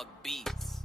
Hog Beats.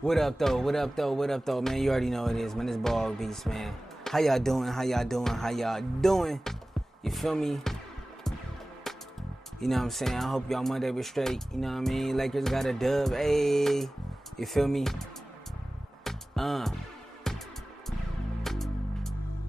What up though? What up though? What up though, man? You already know it is, man. It's Ball Beats, man. How y'all doing? How y'all doing? How y'all doing? You feel me? You know what I'm saying? I hope y'all Monday was straight. You know what I mean? Lakers got a dub. Hey, you feel me? Uh.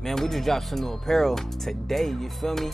Man, we just dropped some new apparel today. You feel me?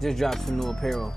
Just dropped some new apparel.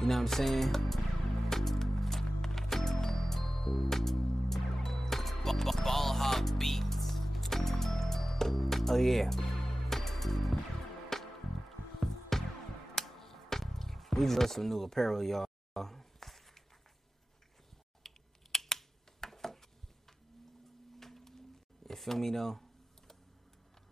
You know what I'm saying? Ball Beats. Oh yeah. We just got some new apparel, y'all. You feel me though?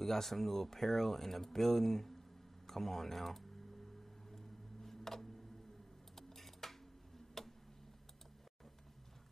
We got some new apparel in the building. Come on now.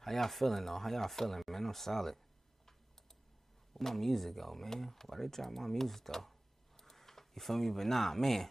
How y'all feeling though? How y'all feeling, man? I'm solid. Where my music go, man? Why they drop my music though? You feel me? But nah, man,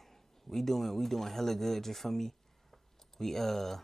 we doing we doing hella good. You feel me? We uh,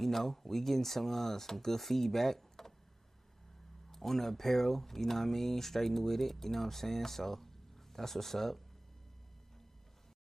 you know, we getting some uh some good feedback on the apparel. You know what I mean? Straighten with it. You know what I'm saying? So that's what's up.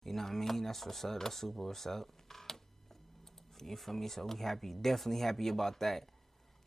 You know what I mean? That's what's up. That's super what's up. You feel me? So we happy, definitely happy about that.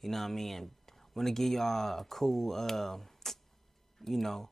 You know what I mean? Want to give y'all a cool, uh, you know,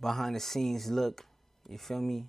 behind the scenes look. You feel me?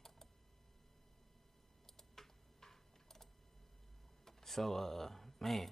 So, uh, man,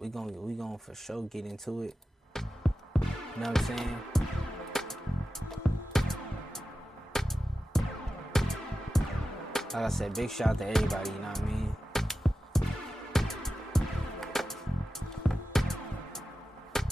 we gonna we gonna for sure get into it. You know what I'm saying? Like I said, big shout out to everybody. You know what I mean?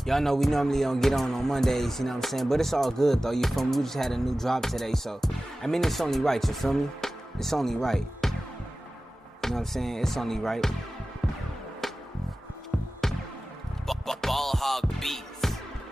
Y'all know we normally don't get on on Mondays, you know what I'm saying? But it's all good though, you feel me? We just had a new drop today, so I mean it's only right, you feel me? It's only right. You know what I'm saying? It's only right.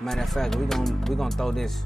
Matter of fact, we gon' we gonna throw this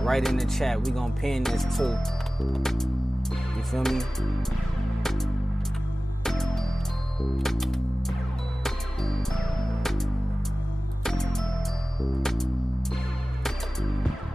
right in the chat. We're gonna pin this too. You feel me?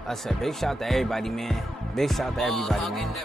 I said big shout to everybody, man. Big shout to everybody, man.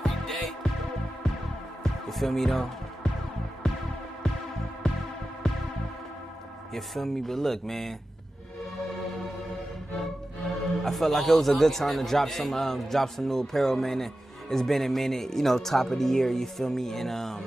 You feel me though? You feel me? But look, man. I felt like it was a good time to drop some um drop some new apparel, man. It's been a minute, you know, top of the year, you feel me? And um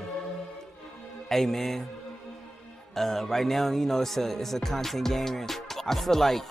hey man. Uh right now, you know, it's a it's a content game and I feel like,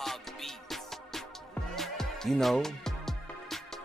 you know,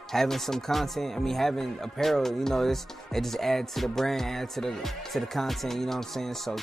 having some content, I mean having apparel, you know, it's it just adds to the brand, add to the to the content, you know what I'm saying? So,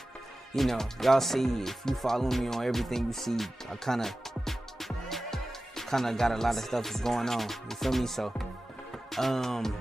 you know, y'all see if you follow me on everything you see, I kinda kinda got a lot of stuff going on. You feel me? So um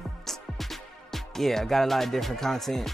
yeah, I got a lot of different content.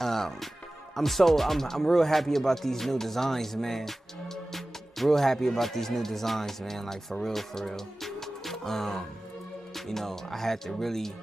Um I'm so I'm I'm real happy about these new designs, man. Real happy about these new designs, man. Like for real, for real. Um, you know, I had to really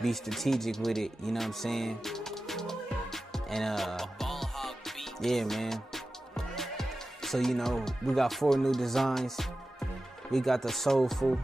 be strategic with it, you know what I'm saying? And uh. Yeah, man. So you know, we got four new designs. We got the soulful.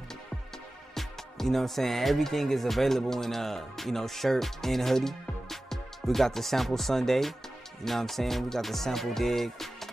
You know what I'm saying? Everything is available in a, you know, shirt and hoodie. We got the sample Sunday. You know what I'm saying? We got the sample dig.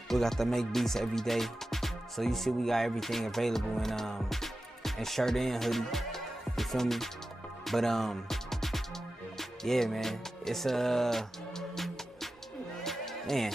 We got the make beats every day. So you see we got everything available in um in shirt and hoodie. You feel me? But um yeah man. It's uh man.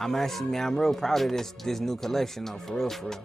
I'm actually man, I'm real proud of this this new collection though, for real, for real.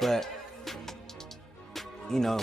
But you know,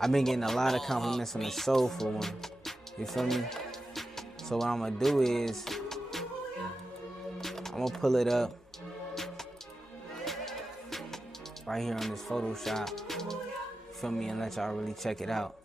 I've been getting a lot of compliments on the soulful one. You feel me? So what I'm gonna do is I'm gonna pull it up right here on this Photoshop. Feel me? And let y'all really check it out.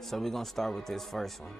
So we're gonna start with this first one.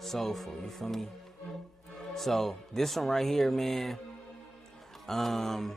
soulful. You feel me? So this one right here, man. Um,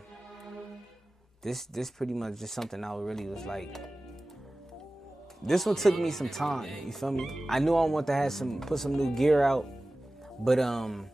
this this pretty much just something I really was like. This one took me some time. You feel me? I knew I wanted to have some put some new gear out, but um,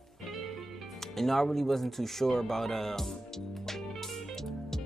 you know I really wasn't too sure about um,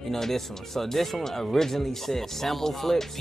you know this one. So this one originally said sample flips,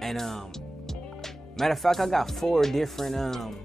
and um, matter of fact, I got four different um,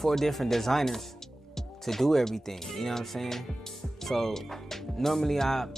four different designers to do everything. You know what I'm saying? So normally I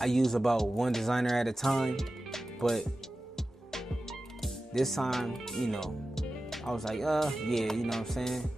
I use about one designer at a time, but this time, you know, I was like, uh, yeah, you know what I'm saying?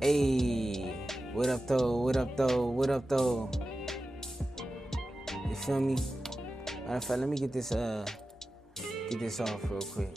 Hey, what up though? What up though? What up though? You feel me? Matter of fact, let me get this uh get this off real quick.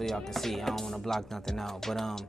So y'all can see. I don't wanna block nothing out. But um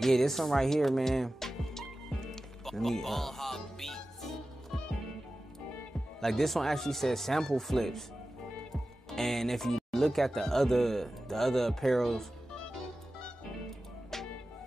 yeah, this one right here, man. Let me uh, like this one actually says sample flips. And if you look at the other the other apparels,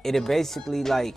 it basically like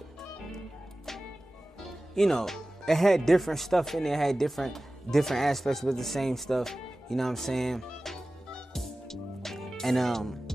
you know, it had different stuff in it, it had different different aspects with the same stuff, you know what I'm saying? And um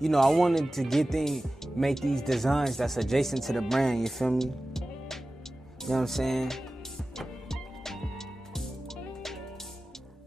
you know, I wanted to get things make these designs that's adjacent to the brand, you feel me? You know what I'm saying?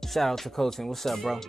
Shout out to Colton. What's up, bro?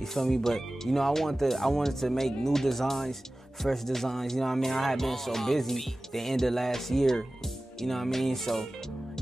You feel me? But you know, I want to I wanted to make new designs, fresh designs. You know what I mean? I had been so busy the end of last year. You know what I mean? So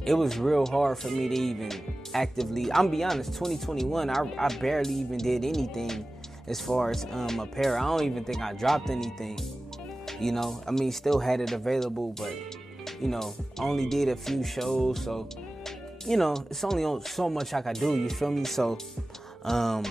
it was real hard for me to even actively. I'm be honest. 2021, I I barely even did anything as far as um apparel. I don't even think I dropped anything. You know, I mean, still had it available, but you know, only did a few shows. So you know, it's only on- so much I could do. You feel me? So, um,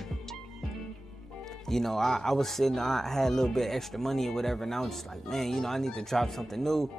you know, I, I was sitting, I had a little bit extra money or whatever, and I was just like, man, you know, I need to drop something new.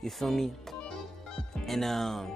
You feel me? And um,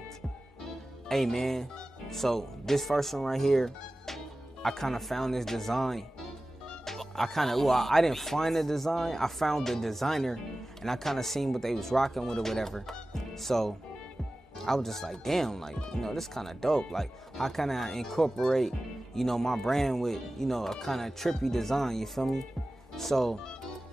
hey, man, so this first one right here, I kind of found this design. I kind of, well, I, didn't find the design. I found the designer, and I kind of seen what they was rocking with or whatever. So I was just like, damn, like, you know, this kind of dope. Like, how can I incorporate, you know, my brand with, you know, a kind of trippy design, you feel me? So,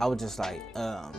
I was just like, um,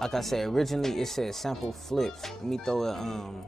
like I said, originally it said sample flips. Let me throw a, um,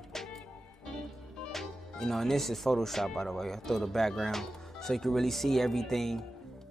you know, and this is Photoshop, by the way. I throw the background so you can really see everything,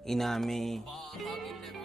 you know what I mean?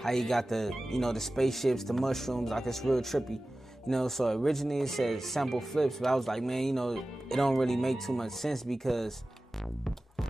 How you got the, you know, the spaceships, the mushrooms, like it's real trippy. You know, so originally it said sample flips, but I was like, man, you know, it don't really make too much sense because,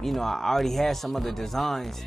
you know, I already had some other designs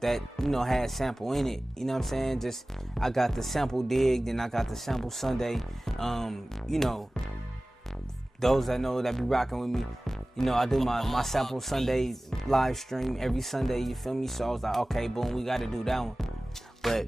that, you know, had sample in it. You know what I'm saying? Just I got the sample dig, then I got the sample Sunday. Um, you know, those that know that be rocking with me, you know, I do my, my sample Sunday live stream every Sunday, you feel me? So I was like, okay, boom, we gotta do that one. But,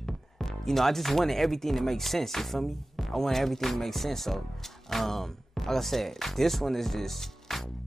you know, I just wanted everything to make sense, you feel me? I wanted everything to make sense. So, um, like I said, this one is just,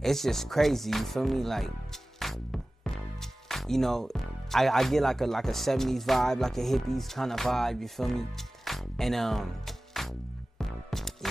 it's just crazy. You feel me? Like, you know, I, I get like a like a '70s vibe, like a hippies kind of vibe. You feel me? And um,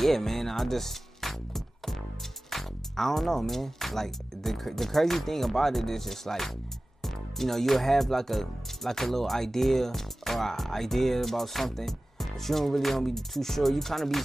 yeah, man, I just, I don't know, man. Like the the crazy thing about it is just like, you know, you'll have like a like a little idea or idea about something but you don't really don't be too sure. You kind of be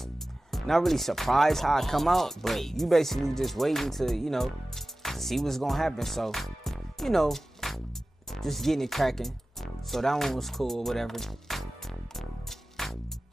not really surprised how it come out, but you basically just waiting to, you know, see what's gonna happen. So, you know, just getting it cracking. So that one was cool or whatever.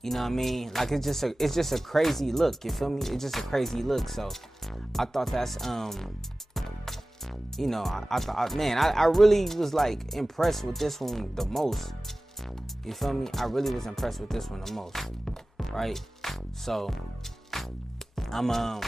You know what I mean? Like it's just a it's just a crazy look, you feel me? It's just a crazy look. So I thought that's um you know, I, I thought man, I, I really was like impressed with this one the most. You feel me? I really was impressed with this one the most. Right? So I'm um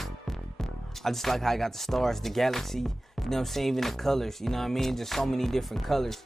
I just like how I got the stars, the galaxy, you know what I'm saying, even the colors, you know what I mean? Just so many different colors.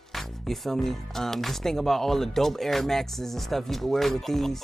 You feel me? Um, just think about all the dope Air Maxes and stuff you can wear with these.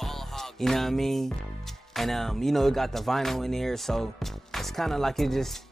You know what I mean? And um, you know, it got the vinyl in there, so it's kinda like it just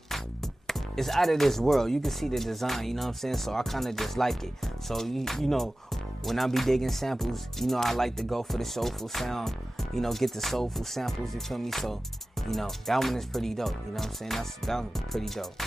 it's out of this world. You can see the design, you know what I'm saying? So I kinda just like it. So you you know, when I be digging samples, you know, I like to go for the soulful sound, you know, get the soulful samples, you feel me? So, you know, that one is pretty dope, you know what I'm saying? That's that one's pretty dope.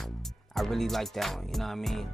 I really like that one, you know what I mean?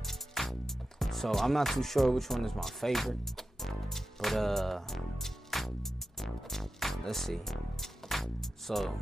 So I'm not too sure which one is my favorite. But uh let's see. So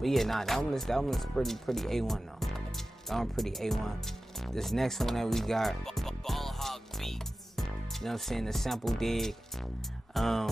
But yeah, nah, that one is that one's pretty pretty A1 though. That one pretty A1. This next one that we got Ball hog beats. you know what I'm saying? The sample dig. Um,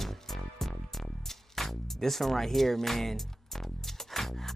this one right here, man.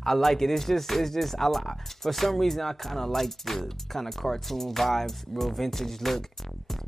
I like it. It's just, it's just, I li- for some reason I kind of like the kind of cartoon vibes, real vintage look.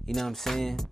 You know what I'm saying?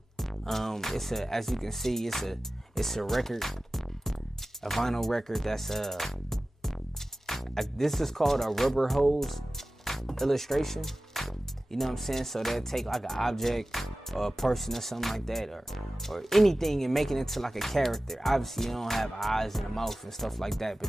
Um, it's a, as you can see, it's a, it's a record, a vinyl record that's uh, a, this is called a rubber hose illustration. You know what I'm saying? So they'll take like an object or a person or something like that, or or anything and make it into like a character. Obviously, you don't have eyes and a mouth and stuff like that, but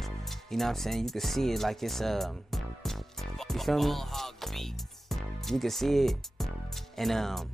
you know what I'm saying? You can see it like it's um, you feel me? You can see it, and um,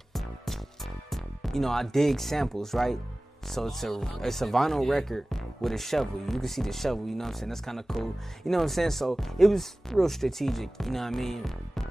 you know I dig samples, right? So it's a it's a vinyl record with a shovel. You can see the shovel. You know what I'm saying? That's kind of cool. You know what I'm saying? So it was real strategic. You know what I mean?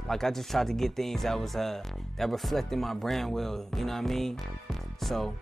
Like I just tried to get things that was uh that reflected my brand well. You know what I mean? So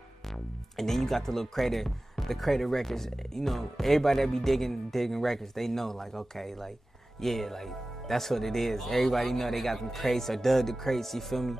and then you got the little crater, the crater records. You know, everybody that be digging digging records, they know like okay, like yeah, like that's what it is. Everybody know they got them crates or dug the crates. You feel me?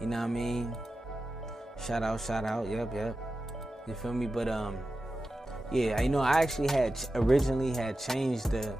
You know what I mean? Shout out, shout out. Yep, yep. You feel me? But um, yeah, you know, I actually had originally had changed the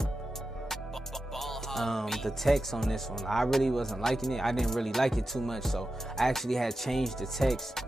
um the text on this one. I really wasn't liking it. I didn't really like it too much, so I actually had changed the text.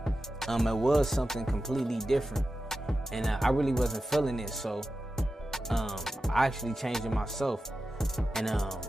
Um, it was something completely different, and uh, I really wasn't feeling it. So, um, I actually changed it myself, and um,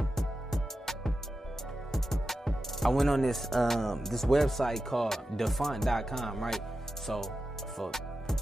I went on this um this website called dafont.com, right? So for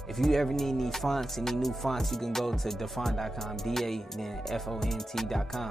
if you ever need any fonts, any new fonts, you can go to dafont.com, D-A then F-O-N-T.com.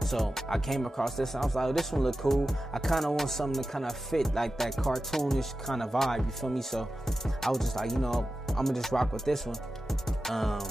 So I came across this and I was like, oh, this one look cool. I kind of want something to kind of fit like that cartoonish kind of vibe. You feel me? So I was just like, you know, I'm gonna just rock with this one. Um,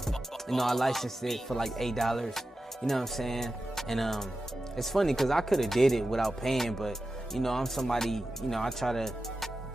you know, I licensed it for like eight dollars. You know what I'm saying? And um, it's funny because I could have did it without paying, but you know, I'm somebody. You know, I try to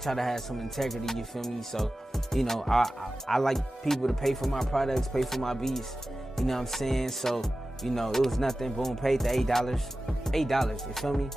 try to have some integrity. You feel me? So, you know, I, I I like people to pay for my products, pay for my beats. You know what I'm saying? So, you know, it was nothing. Boom, paid the eight dollars. Eight dollars. You feel me?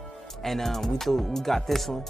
And um, we thought we got this one.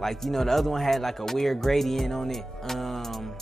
Like you know, the other one had like a weird gradient on it. Um,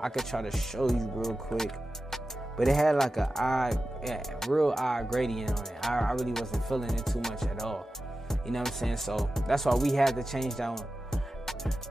I could try to show you real quick, but it had like a odd, yeah, real odd gradient on it. I, I really wasn't feeling it too much at all. You know what I'm saying? So that's why we had to change that one.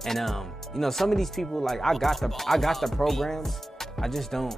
And um, you know, some of these people like I got the I got the programs. I just don't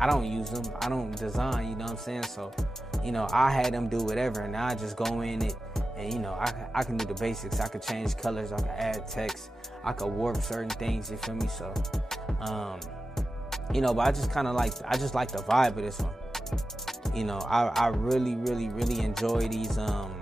I don't use them. I don't design, you know what I'm saying? So, you know, I had them do whatever and I just go in it and you know, I, I can do the basics. I could change colors, I can add text, I could warp certain things, you feel me? So um you know, but I just kinda like I just like the vibe of this one. You know, I, I really, really, really enjoy these um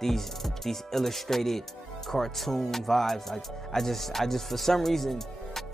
these these illustrated cartoon vibes. Like I just I just for some reason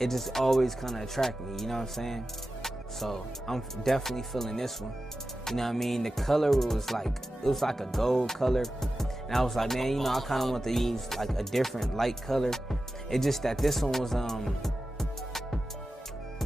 it just always kind of attract me. You know what I'm saying? So I'm definitely feeling this one. You know what I mean? The color was like it was like a gold color, and I was like, man, you know, I kind of want to use like a different light color. It just that this one was um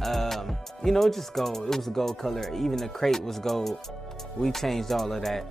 um you know just gold. It was a gold color. Even the crate was gold. We changed all of that,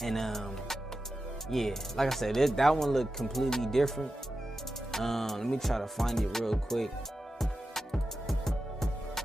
and um yeah, like I said, it, that one looked completely different. Um, let me try to find it real quick.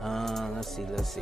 Um, let's see, let's see.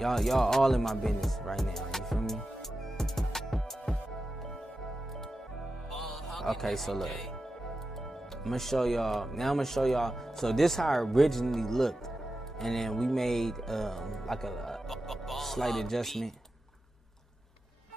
Y'all, y'all all in my business right now. You feel me? Okay, so look. I'm gonna show y'all. Now I'm gonna show y'all. So this how it originally looked, and then we made um like a, a slight adjustment.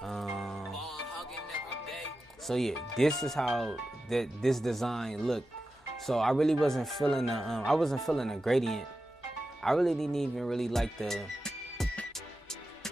Um, So yeah, this is how that this design looked. So I really wasn't feeling the um, I wasn't feeling a gradient. I really didn't even really like the.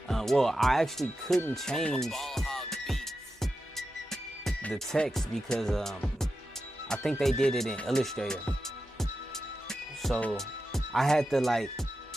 Uh, well, I actually couldn't change the text because um, I think they did it in Illustrator. So I had to like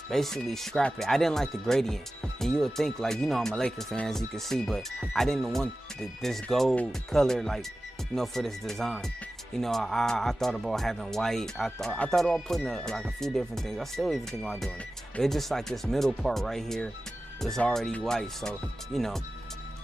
basically scrap it. I didn't like the gradient, and you would think like you know I'm a Laker fan as you can see, but I didn't want this gold color like you know for this design. You know, I, I thought about having white. I thought I thought about putting a, like a few different things. I still even think about doing it. But it's just like this middle part right here is already white. So you know,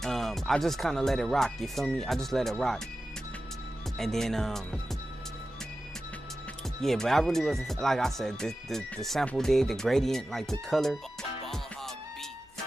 um, I just kind of let it rock. You feel me? I just let it rock. And then um, yeah, but I really wasn't like I said. The, the, the sample did the gradient, like the color.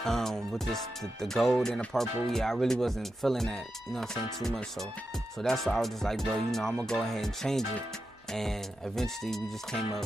Um, with this the, the gold and the purple. Yeah, I really wasn't feeling that. You know what I'm saying? Too much. So so that's why I was just like, bro, you know, I'm gonna go ahead and change it. And eventually, we just came up,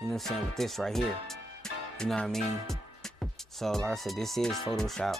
you know what I'm saying, with this right here. You know what I mean? So like I said, this is Photoshop.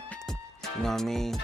You know what I mean?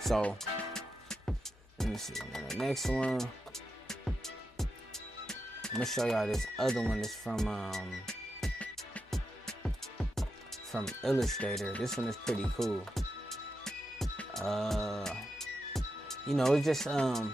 So let me see. The next one. I'm gonna show y'all this other one is from um from Illustrator. This one is pretty cool. Uh you know, it's just um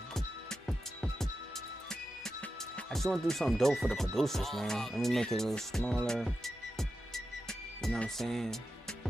I just want to do something dope for the producers, man. Let me make it a little smaller. You know what I'm saying?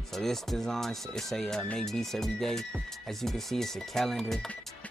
So this design, it say uh, make beats every day. As you can see, it's a calendar.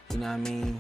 You know what I mean?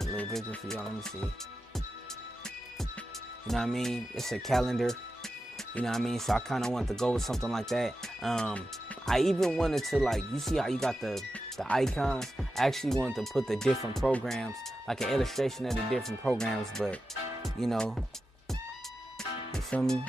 A little bigger for y'all. Let me see. You know what I mean? It's a calendar. You know what I mean? So I kind of want to go with something like that. Um, I even wanted to like, you see how you got the the icons? I actually wanted to put the different programs, like an illustration of the different programs, but you know, you feel me?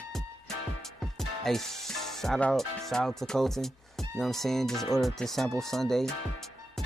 Hey, shout out, shout out to Colton. You know what I'm saying? Just ordered the sample Sunday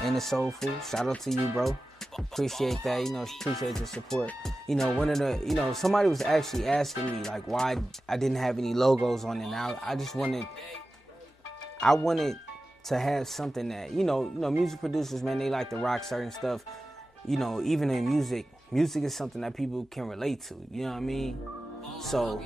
and the soulful. Shout out to you, bro. Appreciate that. You know, appreciate the support. You know, one of the, you know, somebody was actually asking me like why I didn't have any logos on it. Now I just wanted, I wanted to have something that, you know, you know, music producers, man, they like to rock certain stuff. You know, even in music, music is something that people can relate to. You know what I mean? So,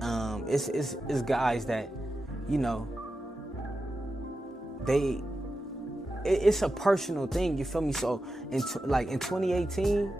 um, it's, it's it's guys that, you know, they it's a personal thing. You feel me? So in t- like in 2018,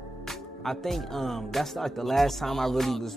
I think um that's like the last time I really was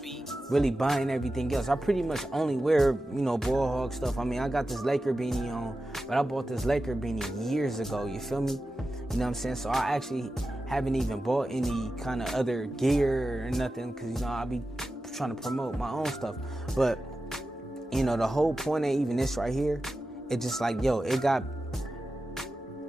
really buying everything else. I pretty much only wear you know ball hog stuff. I mean, I got this Laker beanie on, but I bought this Laker beanie years ago. You feel me? You know what I'm saying? So I actually haven't even bought any kind of other gear or nothing because you know I be trying to promote my own stuff. But you know the whole point of even this right here, it just like yo, it got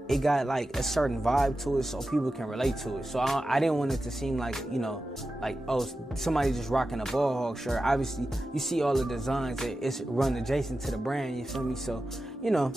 it got like a certain vibe to it so people can relate to it. So I, I didn't want it to seem like, you know, like, oh, somebody just rocking a ball hog shirt. Obviously, you see all the designs, that it's run adjacent to the brand, you feel me? So, you know,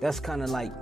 that's kind of like,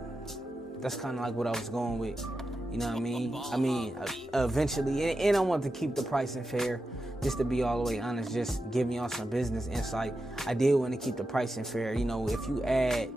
that's kind of like what I was going with. You know what I mean? I mean, uh, eventually, and, and I want to keep the pricing fair. Just to be all the way honest, just giving y'all some business insight. I did want to keep the pricing fair. You know, if you add,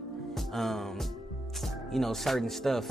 um, you know, certain stuff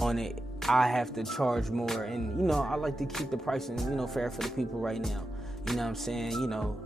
on it, I have to charge more. And, you know, I like to keep the pricing, you know, fair for the people right now. You know what I'm saying? You know,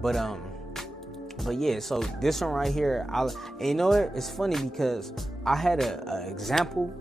but, um, but yeah, so this one right here, I, and you know? It's funny because I had a, a example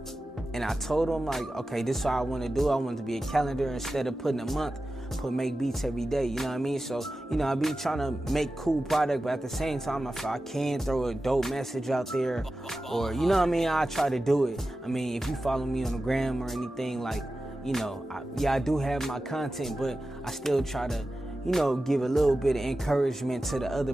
and I told him like, okay, this is what I want to do. I want to be a calendar instead of putting a month, put make beats every day. You know what I mean? So you know, I be trying to make cool product, but at the same time, if I can throw a dope message out there, or you know what I mean, I try to do it. I mean, if you follow me on the gram or anything, like, you know, I, yeah, I do have my content, but I still try to. You know, give a little bit of encouragement to the other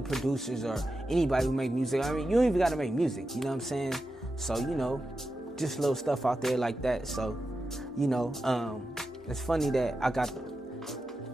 producers or anybody who make music. I mean, you don't even got to make music. You know what I'm saying? So you know, just little stuff out there like that. So, you know, um, it's funny that I got.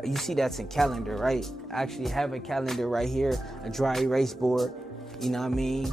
You see, that's in calendar, right? I actually have a calendar right here, a dry erase board. You know what I mean?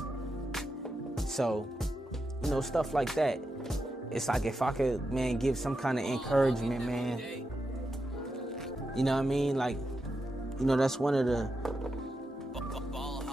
So, you know, stuff like that. It's like if I could, man, give some kind of encouragement, man. You know what I mean? Like, you know, that's one of the,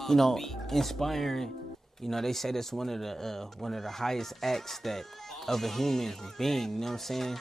you know, inspiring. You know, they say that's one of the uh, one of the highest acts that of a human being. You know what I'm saying?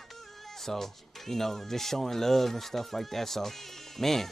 So, you know, just showing love and stuff like that. So, man,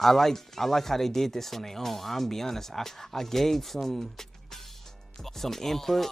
I like I like how they did this on their own. I'm be honest. I I gave some some input,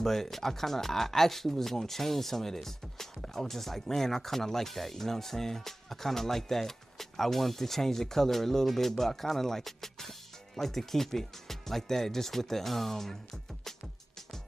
But I kind of, I actually was gonna change some of this. But I was just like, man, I kind of like that. You know what I'm saying? I kind of like that. I wanted to change the color a little bit, but I kind of like like to keep it like that, just with the um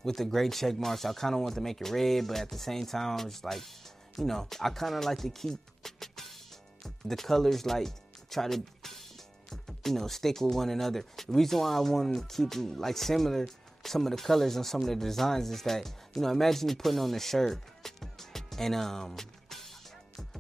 with the gray check marks. I kind of want to make it red, but at the same time, I was like, you know, I kind of like to keep the colors like try to you know stick with one another. The reason why I want to keep like similar some of the colors and some of the designs is that you know imagine you putting on a shirt and um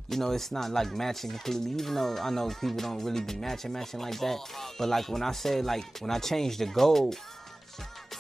you know it's not like matching completely even though i know people don't really be matching matching like that but like when i say like when i change the gold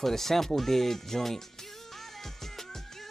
for the sample dig joint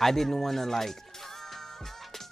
i didn't want to like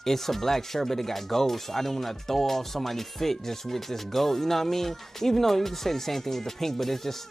it's a black shirt but it got gold so i didn't want to throw off somebody fit just with this gold you know what i mean even though you can say the same thing with the pink but it's just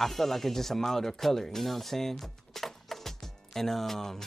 I felt like it's just a milder color, you know what I'm saying? And um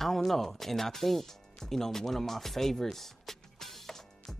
I don't know. And I think, you know, one of my favorites,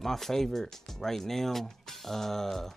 my favorite right now, uh,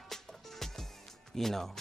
you know,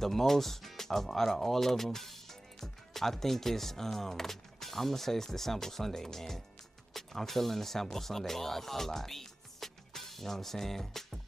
the most of out of all of them, I think it's um I'm gonna say it's the sample Sunday, man. I'm feeling the sample Sunday like a lot. You know what I'm saying?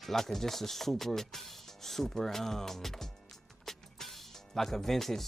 Like a just a super super um like a vintage,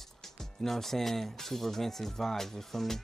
you know what I'm saying? Super vintage vibes, you feel me?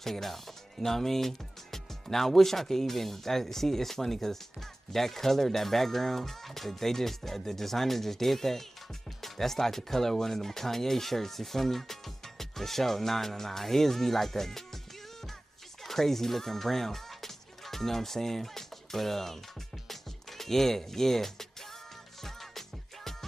Check it out. You know what I mean? Now I wish I could even see. It's funny because that color, that background, they just the designer just did that. That's like the color of one of them Kanye shirts. You feel me? For sure. Nah, nah, nah. His be like that crazy looking brown. You know what I'm saying? But um, yeah, yeah.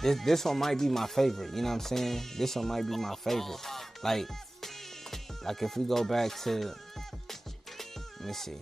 This this one might be my favorite. You know what I'm saying? This one might be my favorite. Like, like if we go back to, let me see.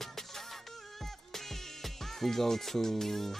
If we go to,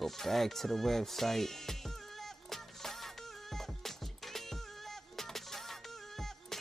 go back to the website.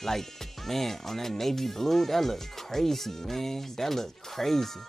Like, man, on that navy blue, that look crazy, man. That look crazy.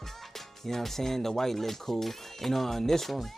You know what I'm saying? The white look cool. You know, on this one,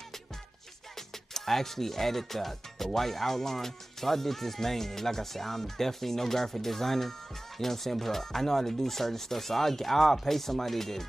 I actually added the, the white outline. So I did this mainly. Like I said, I'm definitely no graphic designer. You know what I'm saying? But I know how to do certain stuff. So I, I'll pay somebody to,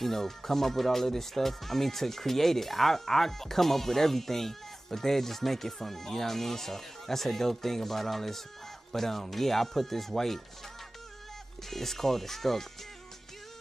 you know, come up with all of this stuff. I mean, to create it. I, I come up with everything, but they just make it for me. You know what I mean? So that's a dope thing about all this. But um, yeah, I put this white. It's called a stroke.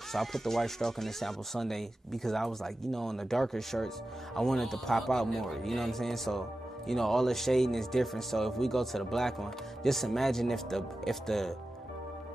So I put the white stroke on the sample Sunday because I was like, you know, on the darker shirts, I wanted to pop out more. You know what I'm saying? So, you know, all the shading is different. So if we go to the black one, just imagine if the if the,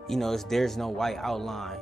you know, there's no white outline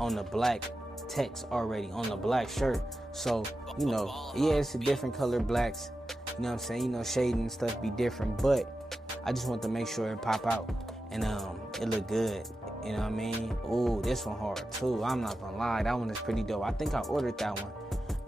on the black text already on the black shirt. So, you know, yeah, it's a different color blacks. You know what I'm saying? You know, shading and stuff be different, but I just want to make sure it pop out and um it look good. You know what I mean? Ooh, this one hard too. I'm not gonna lie, that one is pretty dope. I think I ordered that one.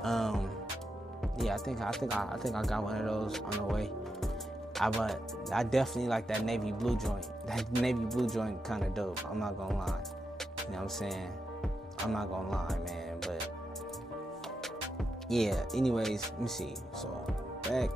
Um, yeah, I think I think I, I think I got one of those on the way. I but I definitely like that navy blue joint. That navy blue joint kind of dope. I'm not gonna lie. You know what I'm saying? I'm not gonna lie, man. But yeah. Anyways, let me see. So back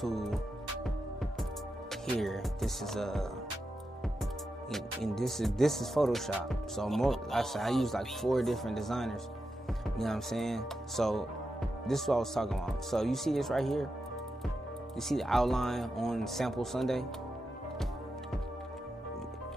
to here. This is a. Uh, and, and, this is this is Photoshop. So more, I, I use like four different designers. You know what I'm saying? So this is what I was talking about. So you see this right here? You see the outline on Sample Sunday?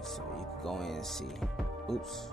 So you can go in and see. Oops.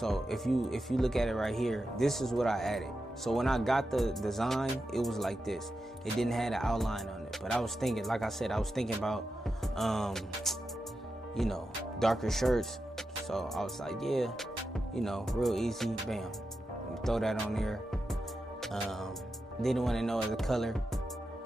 So if you if you look at it right here, this is what I added. So when I got the design, it was like this. It didn't have an outline on it, but I was thinking, like I said, I was thinking about, um, you know, darker shirts. So I was like, yeah, you know, real easy, bam, throw that on there. Um, didn't want to know the color,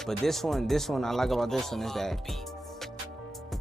but this one, this one I like about this one is that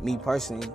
me personally,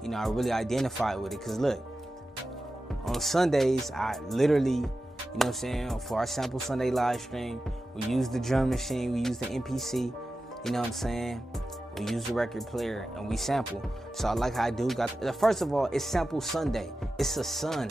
you know, I really identify with it. Cause look, on Sundays, I literally you know what I'm saying? For our Sample Sunday live stream, we use the drum machine, we use the MPC, you know what I'm saying? We use the record player and we sample. So I like how I do got the, first of all, it's Sample Sunday. It's a sun.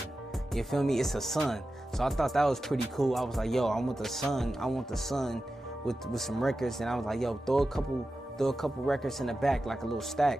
You feel me? It's a sun. So I thought that was pretty cool. I was like, yo, I want the sun. I want the sun with with some records. And I was like, yo, throw a couple throw a couple records in the back, like a little stack.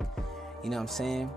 You know what I'm saying?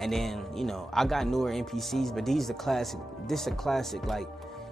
And then, you know, I got newer MPCs, but these are classic. This a classic, like,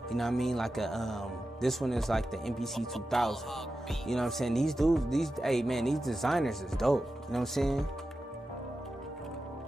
you know what I mean? Like a um this one is like the MPC 2000. You know what I'm saying? These dudes, these hey man, these designers is dope. You know what I'm saying?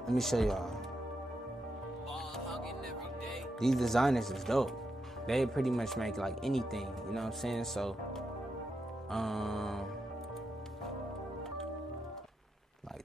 Let me show y'all. These designers is dope. They pretty much make like anything. You know what I'm saying? So, um,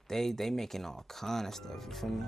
they they making all kind of stuff. You feel me?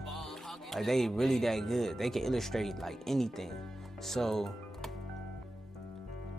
Like they really that good. They can illustrate like anything. So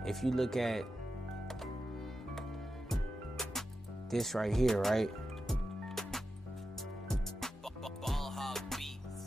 if you look at this right here, right?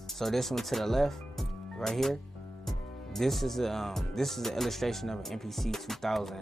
So this one to the left, right here. This is a um, this is an illustration of an MPC 2000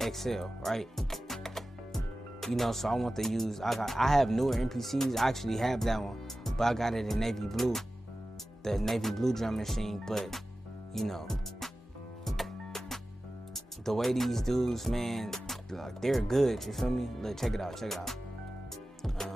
XL, right? You know, so I want to use. I got. I have newer MPCs. I actually have that one, but I got it in navy blue, the navy blue drum machine. But you know, the way these dudes, man, like they're good. You feel me? Look, check it out. Check it out.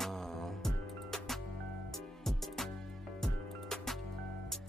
Um,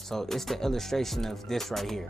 So it's the illustration of this right here.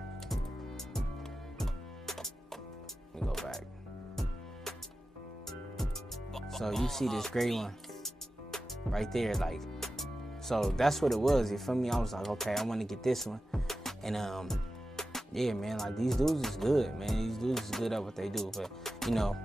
So you see this gray one right there, like. So that's what it was. You feel me? I was like, okay, I want to get this one, and um, yeah, man, like these dudes is good, man. These dudes is good at what they do, but you know,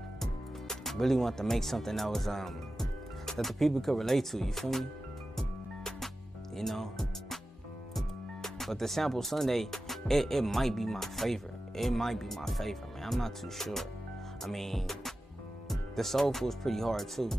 really want to make something that was um that the people could relate to. You feel me? You know, but the sample Sunday, it, it might be my favorite. It might be my favorite, man. I'm not too sure. I mean, the soulful is pretty hard too.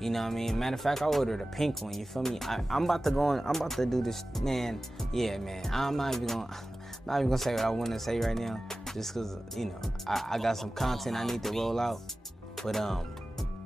You know what I mean? Matter of fact, I ordered a pink one. You feel me? I, I'm about to go on. I'm about to do this, man. Yeah, man. I'm not even gonna. I'm not even gonna say what I want to say right now, just cause you know I, I got some content I need to roll out. But um,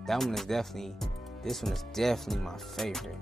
that one is definitely. This one is definitely my favorite.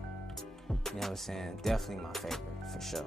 You know what I'm saying? Definitely my favorite for sure.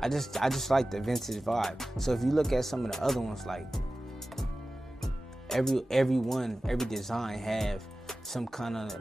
I just I just like the vintage vibe. So if you look at some of the other ones, like every every one, every design have some kind of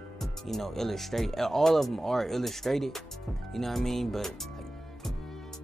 you know illustrate. All of them are illustrated. You know what I mean? But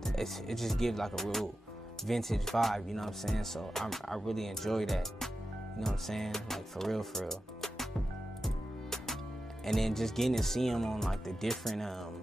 like, it just gives like a real vintage vibe. You know what I'm saying? So I I really enjoy that. You know what I'm saying? Like for real, for real. And then just getting to see them on like the different um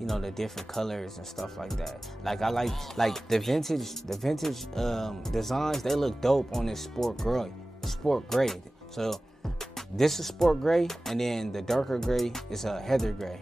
you know the different colors and stuff like that. Like I like like the vintage the vintage um, designs. They look dope on this sport gray. Sport gray. So this is sport gray, and then the darker gray is a heather gray.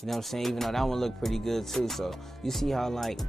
You know what I'm saying? Even though that one looked pretty good too. So you see how like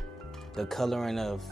the coloring of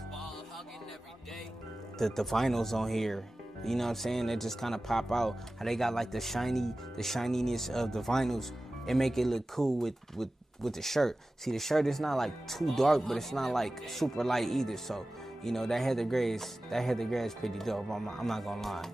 the, the vinyls on here. You know what I'm saying? They just kind of pop out. How they got like the shiny, the shininess of the vinyls. It make it look cool with with with the shirt. See, the shirt is not like too dark, but it's not like super light either. So, you know that heather gray is that heather gray is pretty dope. I'm, I'm not gonna lie.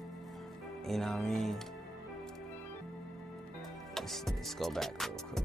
You know what I mean? Let's, let's go back real quick.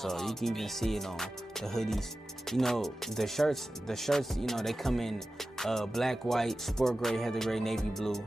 So you can even see it on the hoodies. You know, the shirts, the shirts, you know, they come in uh, black, white, sport gray, heather gray, navy blue,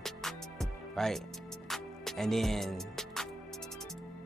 right? And then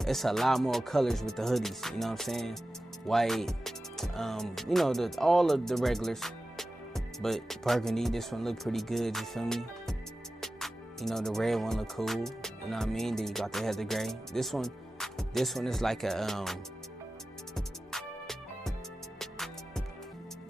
it's a lot more colors with the hoodies, you know what I'm saying? White, um, you know, the all of the regulars. But burgundy, this one look pretty good, you feel me? You know, the red one look cool, you know what I mean? Then you got the heather gray. This one, this one is like a um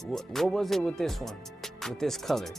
what, what was it with this one? With this color?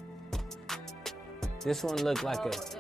This one looked like a.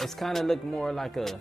It's kind of looked more like a,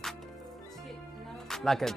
like a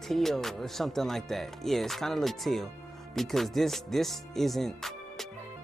teal or something like that. Yeah, it's kind of look teal, because this this isn't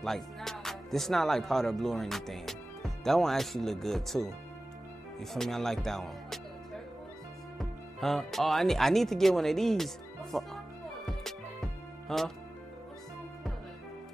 like this not like powder blue or anything. That one actually look good too. You feel me? I like that one. Huh? Oh, I need I need to get one of these. For, huh?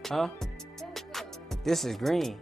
Huh? This is green.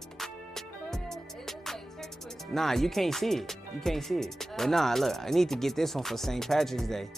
Nah, you can't see it. You can't see it. But nah, look, I need to get this one for St. Patrick's Day.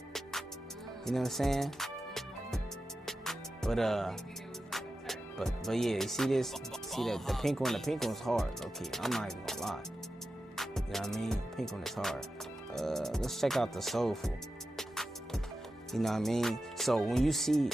You know what I'm saying? But uh, but but yeah, you see this? See that the pink one? The pink one's hard. Okay, I'm not even gonna lie. You know what I mean? Pink one is hard. Uh, let's check out the soulful. You know what I mean? So when you see,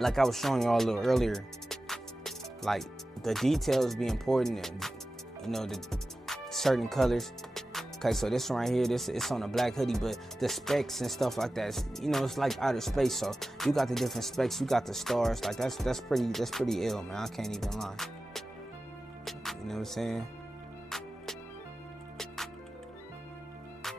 like I was showing y'all a little earlier, like the details be important and you know the certain colors. Okay, so this one right here, this it's on a black hoodie, but the specs and stuff like that, you know, it's like outer space. So you got the different specs, you got the stars, like that's that's pretty that's pretty ill, man. I can't even lie. You know what I'm saying?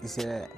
You see that?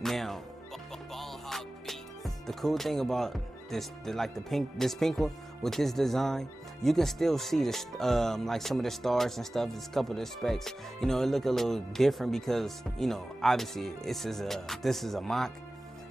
Now, Ball hog beats. the cool thing about this, the, like the pink, this pink one with this design, you can still see the um, like some of the stars and stuff. It's a couple of the specs. You know, it look a little different because you know, obviously this is a this is a mock.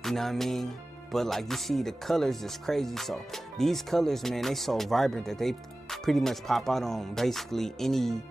You know what I mean? But like you see, the colors is crazy. So these colors, man, they so vibrant that they pretty much pop out on basically any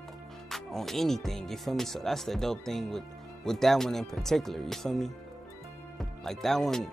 on anything. You feel me? So that's the dope thing with with that one in particular. You feel me? Like that one,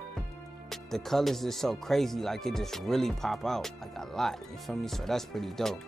the colors is so crazy. Like it just really pop out like a lot. You feel me? So that's pretty dope.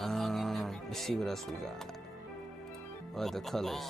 Um, let's see what else we got. What other colors?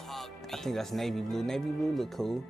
I think that's navy blue. Navy blue look cool.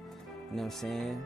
You know what I'm saying?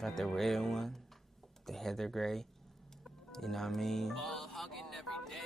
Got the red one, the heather gray. You know what I mean?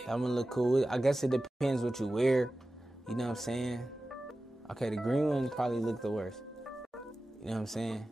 That one look cool. I guess it depends what you wear. You know what I'm saying? Okay, the green one probably look the worst. You know what I'm saying?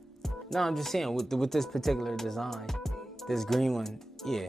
No, I'm just saying with with this particular design, this green one, yeah.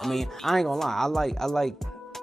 I mean, I ain't gonna lie. I like I like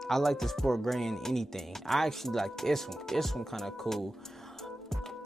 I like the sport gray in anything. I actually like this one. This one kind of cool.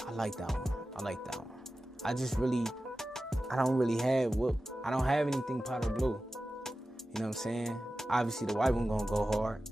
I like that one. I like that one. I just really I don't really have what I don't have anything powder blue. You know what I'm saying? Obviously the white one gonna go hard.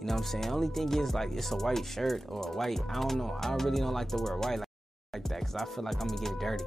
You know what I'm saying? Only thing is like it's a white shirt or a white. I don't know. I really don't like to wear white like, like that because I feel like I'm gonna get dirty.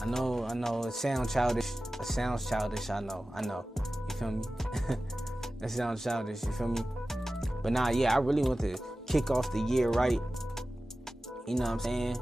I know. I know. It sounds childish. It sounds childish. I know. I know. You feel me? that sounds childish. You feel me? But nah, yeah. I really want to kick off the year right. You know what I'm saying?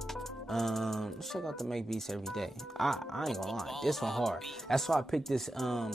Um, check out the make beats every day. I, I ain't gonna lie, this one hard. That's why I picked this um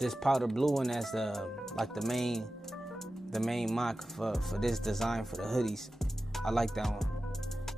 this powder blue one as the like the main the main mock for for this design for the hoodies. I like that one.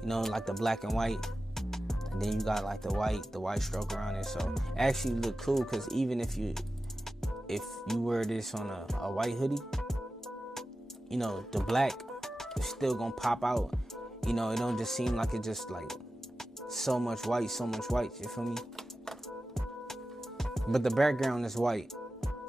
You know, like the black and white. And then you got like the white, the white stroke around it. So actually look cool because even if you if you wear this on a, a white hoodie, you know, the black is still gonna pop out. You know, it don't just seem like it just like so much white, so much white, you feel me? But the background is white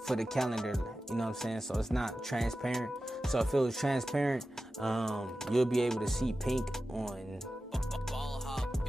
for the calendar, you know what I'm saying? So it's not transparent. So if it was transparent, um, you'll be able to see pink on,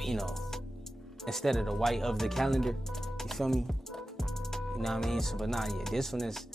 you know, instead of the white of the calendar. You feel me? You know what I mean? So, but nah, yeah, this one is,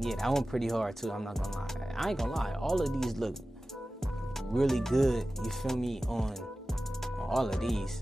yeah, that one pretty hard too. I'm not gonna lie. I ain't gonna lie. All of these look really good. You feel me? On, on all of these.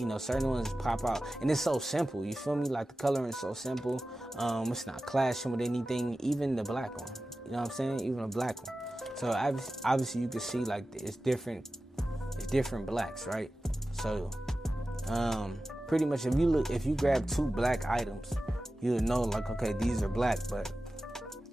You know, certain ones pop out, and it's so simple. You feel me? Like the coloring is so simple. Um, it's not clashing with anything. Even the black one. You know what I'm saying? Even a black one. So obviously, you can see like it's different. It's different blacks, right? So, um, pretty much if you look, if you grab two black items, you'll know like okay, these are black, but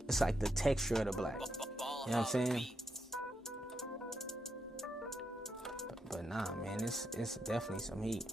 it's like the texture of the black. You know what I'm saying? Nah, man, it's it's definitely some heat.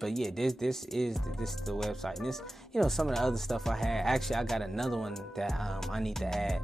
But yeah, this this is the, this is the website. And this, you know, some of the other stuff I had. Actually, I got another one that um, I need to add.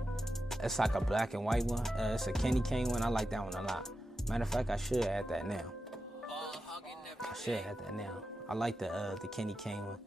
It's like a black and white one. Uh, it's a candy cane one. I like that one a lot. Matter of fact, I should add that now. I should add that now. I like the uh, the candy cane one.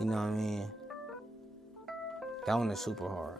You know what I mean? That one is super hard.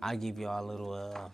I give y'all a little. Uh,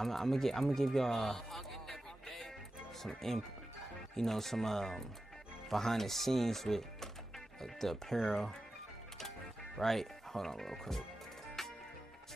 I'm, I'm gonna get. I'm gonna give y'all some imp, you know, some um, behind the scenes with the apparel. Right? Hold on, real quick.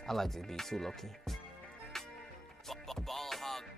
I like this beat too,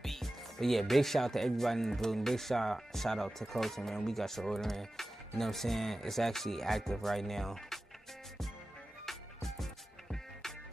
beats. But yeah, big shout out to everybody in the building. Big shout shout out to Colton, man. We got your order in. You know what I'm saying? It's actually active right now.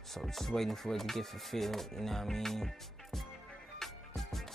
So just waiting for it to get fulfilled. You know what I mean?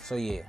So yeah,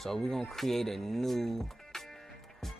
So we're gonna create a new.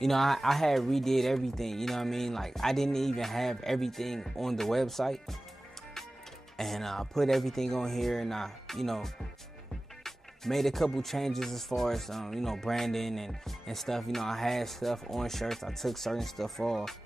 You know, I, I had redid everything. You know what I mean? Like I didn't even have everything on the website, and I put everything on here, and I, you know, made a couple changes as far as um, you know branding and and stuff. You know, I had stuff on shirts. I took certain stuff off.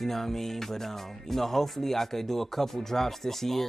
You know what I mean? But um, you know, hopefully I could do a couple drops this year.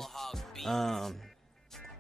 Um,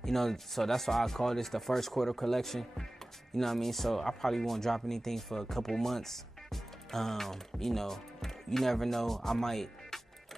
you know, so that's why I call this the first quarter collection. You know what I mean? So I probably won't drop anything for a couple months. Um, you know, you never know. I might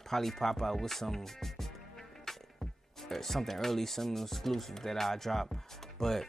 probably pop out with some something early, some exclusive that I drop. But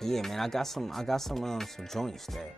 yeah, man, I got some I got some um some joints that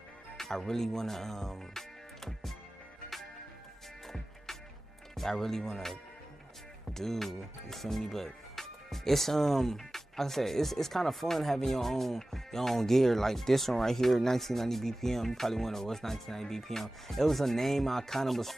I really wanna um I really wanna do. You feel me? But it's um like I said, it's it's kind of fun having your own your own gear like this one right here, 1990 BPM. You probably wonder what's 1990 BPM. It was a name I kind of was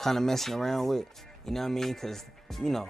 kind of messing around with. You know what I mean? Cause you know,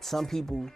some people,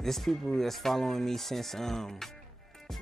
there's people that's following me since um,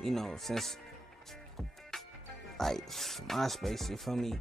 you know, since like MySpace. You feel me?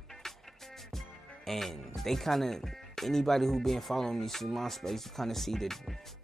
And they kind of anybody who been following me since MySpace, you kind of see the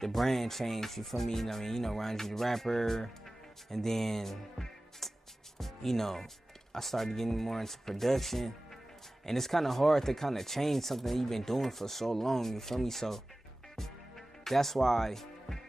the brand change. You feel me? I mean, you know, Randy the rapper, and then you know, I started getting more into production, and it's kind of hard to kind of change something you've been doing for so long. You feel me? So that's why,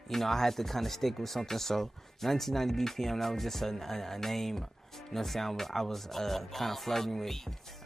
you know, I had to kind of stick with something. So 1990 BPM, that was just a, a, a name. You know what I'm saying? I was uh, kind of flirting with.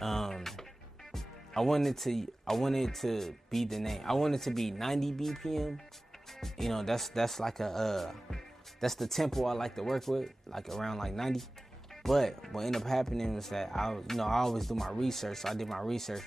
Um, I wanted to I wanted to be the name. I wanted to be 90 BPM. You know, that's that's like a uh that's the tempo I like to work with, like around like 90. But what ended up happening was that I you know, I always do my research. So I did my research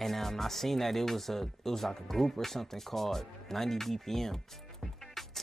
and um, I seen that it was a it was like a group or something called 90 BPM.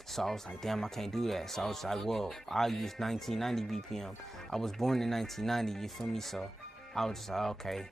So I was like, damn, I can't do that. So I was like, well, I use 1990 BPM. I was born in 1990, you feel me? So I was just like, okay,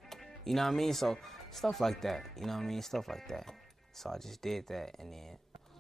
you know what I mean? So stuff like that. You know what I mean? Stuff like that. So I just did that and then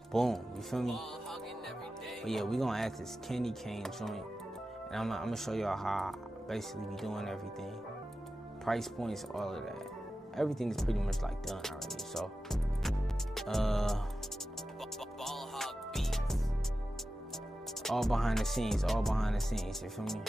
boom, you feel me? But yeah, we gonna add this candy cane joint. And I'm, I'm gonna show y'all how I basically be doing everything. Price points, all of that. Everything is pretty much like done already. So uh all behind the scenes, all behind the scenes, you feel me?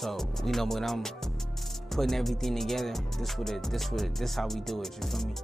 So you know when I'm putting everything together, this would this would this how we do it. You feel me?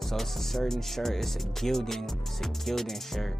So it's a certain shirt. It's a Gildan. It's a Gildan shirt.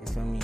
You feel me?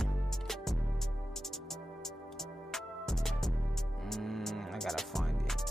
Mm, I gotta find it.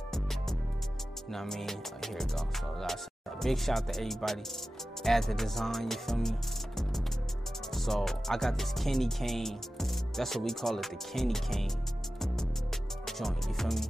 You know what I mean? Here it goes. So that's a big shout to everybody at the design. You feel me? So I got this candy cane. That's what we call it, the candy cane joint. You feel me?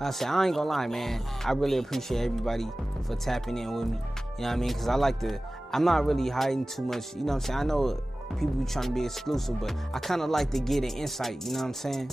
I said, I ain't gonna lie, man. I really appreciate everybody for tapping in with me. You know what I mean? Because I like to, I'm not really hiding too much. You know what I'm saying? I know people be trying to be exclusive, but I kind of like to get an insight. You know what I'm saying?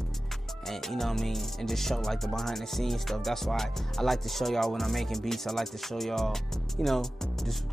And you know what I mean? And just show like the behind the scenes stuff. That's why I like to show y'all when I'm making beats. I like to show y'all, you know, just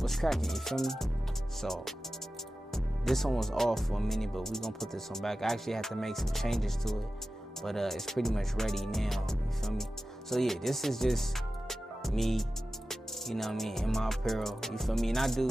what's cracking. You feel me? So this one was off for a minute, but we're gonna put this one back. I actually had to make some changes to it but uh, it's pretty much ready now. You feel me? So yeah, this is just me. You know what I mean? In my apparel. You feel me? And I do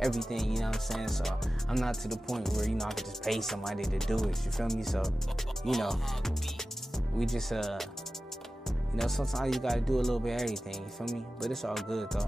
everything. You know what I'm saying? So I'm not to the point where you know I could just pay somebody to do it. You feel me? So you know, we just uh, you know, sometimes you gotta do a little bit of everything. You feel me? But it's all good though.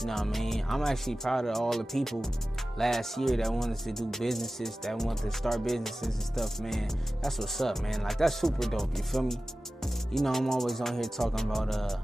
You know what I mean? I'm actually proud of all the people last year that wanted to do businesses, that wanted to start businesses and stuff, man. That's what's up, man. Like that's super dope. You feel me? You know, I'm always on here talking about uh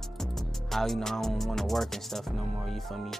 how you know I don't want to work and stuff no more. You feel me?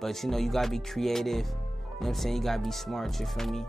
But you know, you gotta be creative. You know what I'm saying? You gotta be smart. You feel me?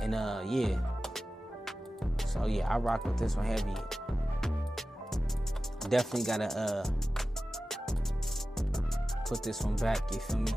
And uh, yeah. So yeah, I rock with this one heavy. Definitely gotta uh put this one back. You feel me?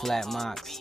Flat Mox.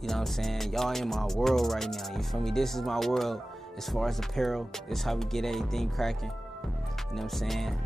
You know what I'm saying? Y'all in my world right now. You feel me? This is my world as far as apparel. This is how we get everything cracking. You know what I'm saying?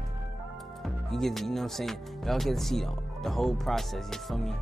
You get, you know what I'm saying? Y'all get to see the, the whole process. You feel me?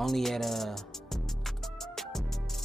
only at uh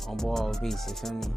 on Ball Beats, you feel me?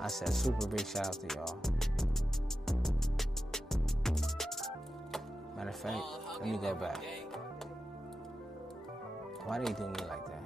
I said super big shout out to y'all. Matter of fact, let me go back. Why they do me like that?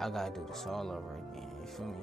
I gotta do this all over again. You feel me?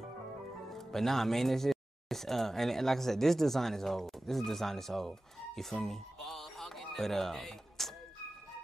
But nah, man, it's just uh, and, and like I said, this design is old. This design is old. You feel me? But um,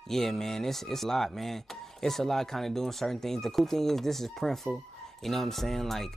yeah, man, it's it's a lot, man. It's a lot, kind of doing certain things. The cool thing is this is printful. You know what I'm saying? Like,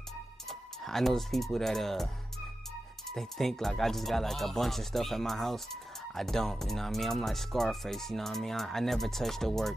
I know there's people that uh, they think like I just got like a bunch of stuff at my house. I don't. You know what I mean? I'm like Scarface. You know what I mean? I, I never touch the work.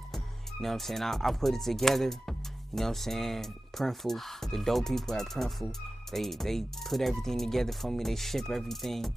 You know what I'm saying? I, I put it together. You know what I'm saying? Printful. The dope people at Printful. They they put everything together for me. They ship everything.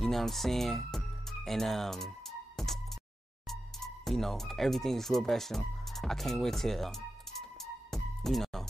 You know what I'm saying? And um, you know, everything is real professional. I can't wait to, um, you know,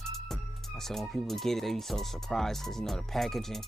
I said when people get it, they be so surprised because you know the packaging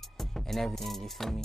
and everything. You feel me?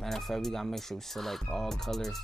Matter of fact, we gotta make sure we select all colors.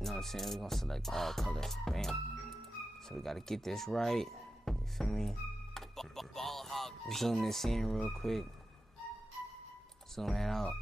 You know what I'm saying? We're gonna select all colors. Bam. So we gotta get this right. You feel me? Zoom this in real quick. Zoom that out.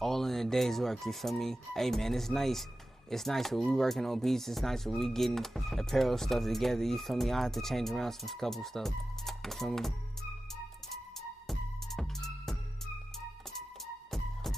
All in a day's work, you feel me? Hey man, it's nice. It's nice when we working on beats. It's nice when we getting apparel stuff together. You feel me? I have to change around some couple stuff. You feel me?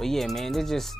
But yeah, man, it's just,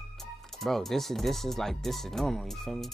bro. This is this is like this is normal. You feel me?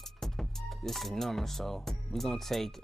This is normal. So we gonna take.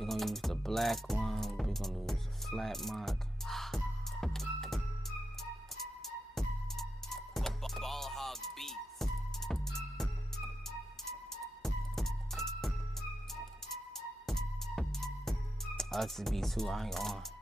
We're gonna use the black one. We're gonna use a flat mock. Like to be too. I ain't on.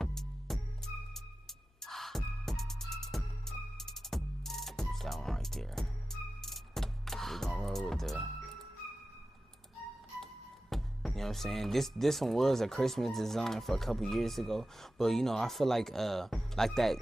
Saying? This this one was a Christmas design for a couple years ago, but you know I feel like uh like that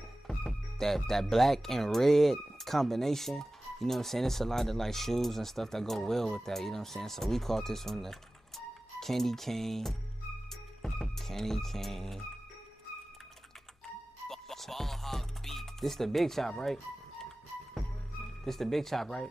that that black and red combination. You know what I'm saying? It's a lot of like shoes and stuff that go well with that. You know what I'm saying? So we called this one the candy cane. Candy cane. This the big chop, right? This the big chop, right?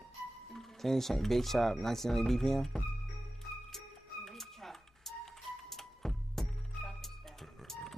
Candy cane, big chop, 1990 BPM.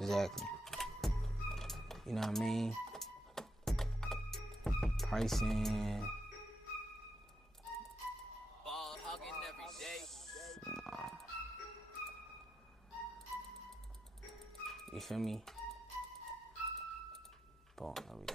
Exactly. You know what I mean? Pricing. Ball hugging every day. You feel me? Boom, there we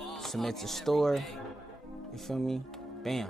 go. Submit to store. You feel me? Bam.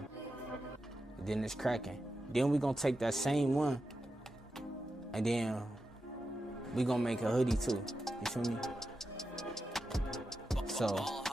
And then it's cracking. Then we're gonna take that same one, and then we gonna make a hoodie too. You feel me? So-.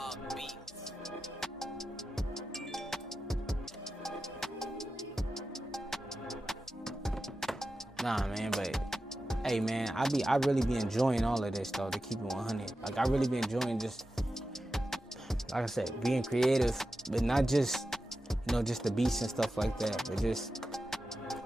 Nah, man, but hey, man, I be I really be enjoying all of this though. To keep it 100, like I really be enjoying just, like I said, being creative, but not just, you know, just the beats and stuff like that, but just,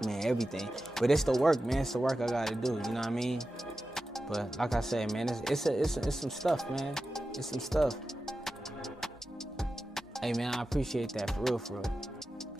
man, everything. But it's the work, man. It's the work I gotta do. You know what I mean? But like I said, man, it's it's a, it's, a, it's some stuff, man. It's some stuff. Hey, man, I appreciate that for real, for real.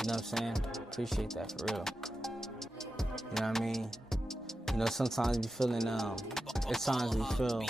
You know what I'm saying? Appreciate that for real. You know what I mean? You know, sometimes we feeling um at times we feel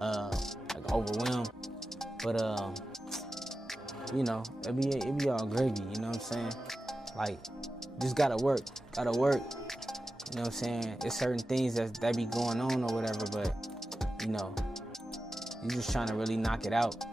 uh like overwhelmed. But um you know, it be it be all gravy, you know what I'm saying? Like just gotta work. Gotta work. You know what I'm saying? It's certain things that that be going on or whatever, but you know, you're just trying to really knock it out.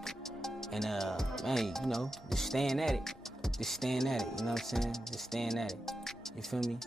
And uh man, you know, just staying at it. Just staying at it, you know what I'm saying? Just staying at it. You feel me?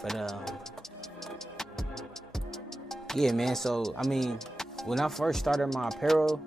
But um, yeah, man. So I mean, when I first started my apparel,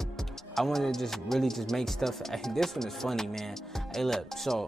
I wanted to just really just make stuff. This one is funny, man. Hey, look. So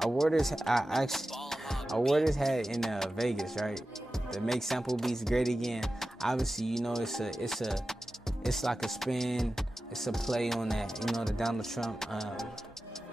I wore this. I actually This hat in uh, Vegas, right? To make sample beats great again. Obviously, you know it's a it's a it's like a spin. It's a play on that, you know, the Donald Trump um,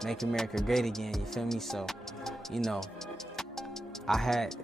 "Make America Great Again." You feel me? So, you know, I had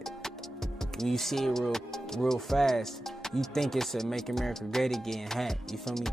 when you see it real, real fast, you think it's a "Make America Great Again" hat. You feel me?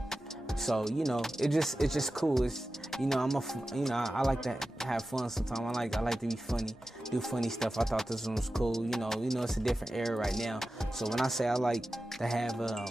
So, you know, it just it's just cool. It's you know, I'm a you know, I, I like to have fun sometimes. I like I like to be funny, do funny stuff. I thought this one was cool. You know, you know, it's a different era right now. So when I say I like to have um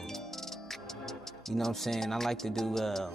you know what I'm saying? I like to do. Uh,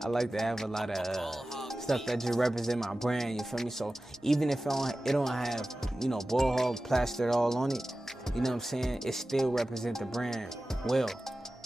I like to have a lot of uh, stuff that just represent my brand. You feel me? So even if it don't, it don't have you know ball hog plastered all on it, you know what I'm saying? It still represent the brand well.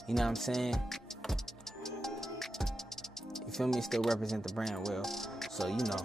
You know what I'm saying? Feel me? Still represent the brand well. So you know.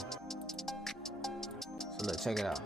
So look, check it out.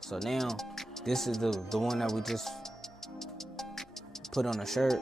So now this is the the one that we just put on a shirt.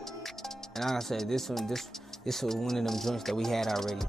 And like I said, this one, this this was one of them joints that we had already.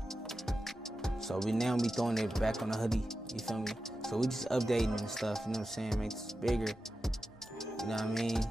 So we now be throwing it back on the hoodie. You feel me? So we just updating and stuff. You know what I'm saying? Makes bigger. You know what I mean?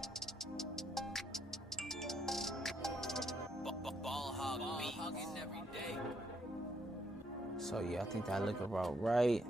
Think that look about right.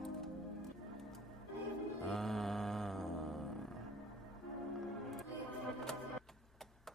Uh,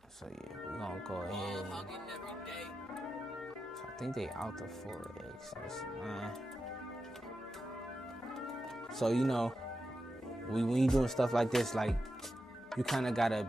so yeah, we're gonna go ahead. And- hugging every day. So I think they out the four X. So you know, we, when you doing stuff like this, like you kind of gotta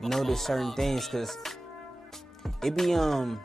notice certain things, cause it be um,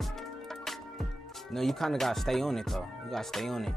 know, you kind of gotta stay on it though. You gotta stay on it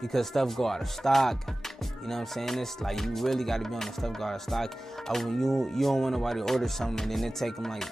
because stuff go out of stock. You know what I'm saying? It's like you really got to be on the stuff go out of stock. I, you you don't want nobody to order something and then it take them like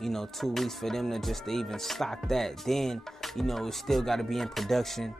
you know two weeks for them to just to even stock that. Then you know it still got to be in production.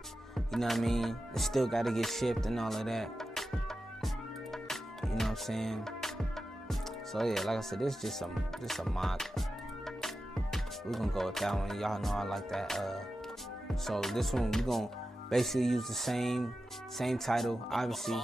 You know what I mean? It still got to get shipped and all of that. You know what I'm saying? So yeah, like I said, this is just some just a mock. We're gonna go with that one. Y'all know I like that. Uh, so this one we're gonna basically use the same same title. Obviously,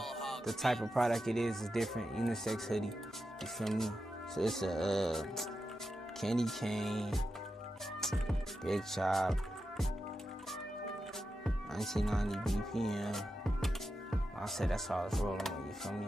the type of product it is is different. Unisex hoodie. You feel me? So it's a uh, candy cane, big chop, 1990 BPM. I said that's how I was rolling with. You feel me?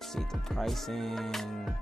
See the pricing.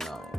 No.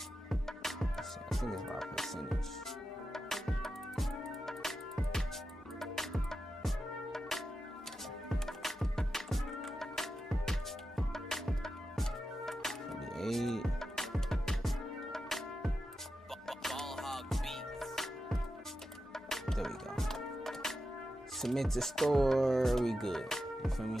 Submit to store. We good. You feel me?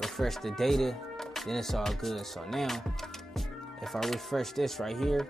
Refresh the data. Then it's all good. So now, if I refresh this right here,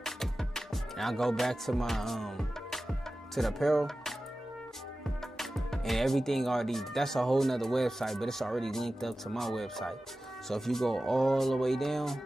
and I go back to my um to the apparel, and everything already that's a whole nother website, but it's already linked up to my website. So if you go all the way down,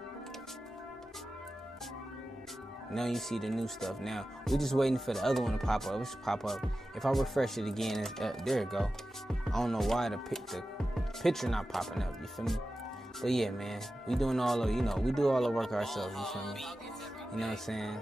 now you see the new stuff. Now we're just waiting for the other one to pop up. It should pop up. If I refresh it again, uh, there it go. I don't know why the pic- the picture not popping up. You feel me? But yeah, man, we doing all of you know we do all the work ourselves. You feel me? You know what I'm saying?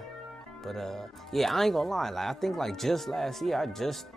But uh, yeah, I ain't gonna lie. Like I think like just last year, I just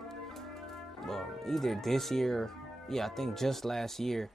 well either this year, yeah, I think just last year,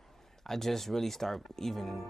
I just really start even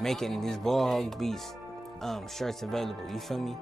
making these ball hog beats um, shirts available. You feel me?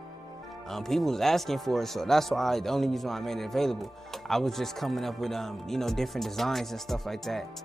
Um, people was asking for it, so that's why the only reason why I made it available. I was just coming up with um, you know different designs and stuff like that.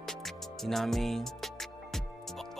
You know what I mean?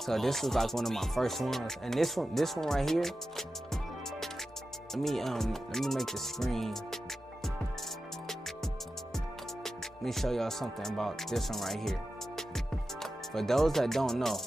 So this was like one of my first ones, and this one, this one right here. Let me um, let me make the screen. Let me show y'all something about this one right here. For those that don't know,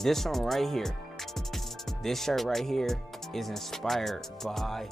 this one right here, this shirt right here is inspired by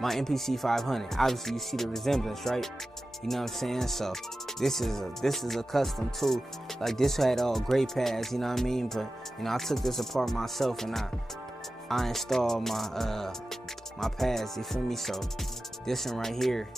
my MPC 500. Obviously, you see the resemblance, right? You know what I'm saying? So this is a this is a custom too. Like this had all gray pads, you know what I mean? But you know, I took this apart myself and I I installed my uh my pads. You feel me? So this one right here,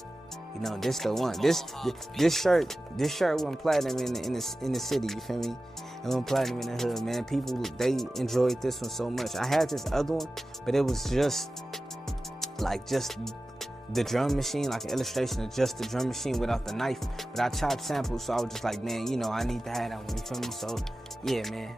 You know, this the one. This this shirt, this shirt went platinum in the in the in the city. You feel me? It went platinum in the hood, man. People they enjoyed this one so much. I had this other one, but it was just like just the drum machine, like an illustration of just the drum machine without the knife. But I chopped samples, so I was just like, man, you know, I need to have that one. You feel me? So yeah, man.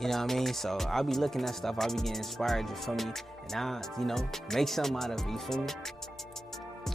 You know what I mean? So I'll be looking at stuff, I'll be getting inspired, you feel me? And I, you know, make something out of it, you feel me?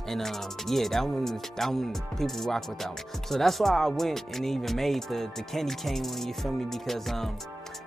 And um, yeah, that one, that one, people rock with that one. So that's why I went and even made the the candy cane one. You feel me? Because um,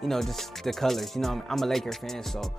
you know, just the colors. You know, I'm, I'm a Laker fan, so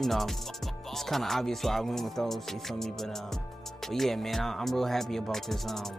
you know, it's kind of obvious why I went with those. You feel me? But um, but yeah, man, I, I'm real happy about this um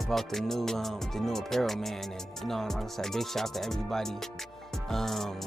about the new um the new apparel, man. And you know, like I said, big shout out to everybody. Um,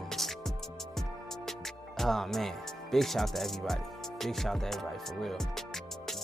oh man, big shout out to everybody. Big shout out to everybody for real.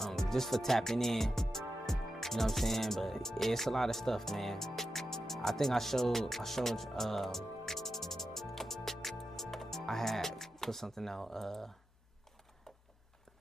Um, just for tapping in. You know what I'm saying? But it's a lot of stuff, man. I think I showed I showed um I had put something out uh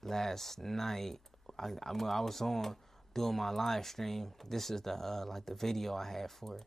last night. I I, I was on doing my live stream. This is the uh like the video I had for it.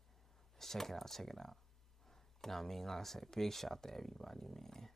Let's check it out, check it out. You know what I mean? Like I said, big shout to everybody, man.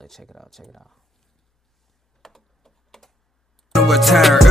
Let's check it out, check it out.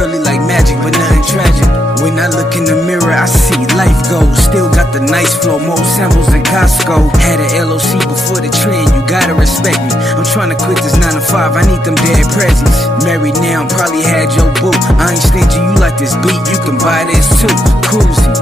Early like magic, but nothing tragic. When I look in the mirror, I see life goes. Still got the nice flow, more samples than Costco. Had a LOC before the trend, you gotta respect me. I'm trying to quit this 9 to 5, I need them dead presents. Married now, probably had your boo. I ain't stingy, you like this beat, you can buy this too. Cruising,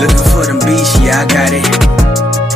looking for them beats, yeah, I got it.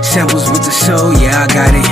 Samples with the soul, yeah, I got it.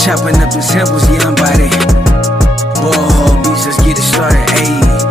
Chopping up the samples, yeah, I'm about it. Ball hog beats, let's get it started, ayy.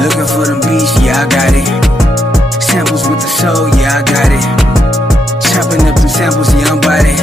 Looking for them beats, yeah, I got it. Samples with the soul, yeah, I got it. Chopping up the samples, yeah, I'm about it.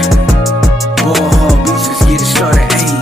Ball hog beats, let's get it started, ayy.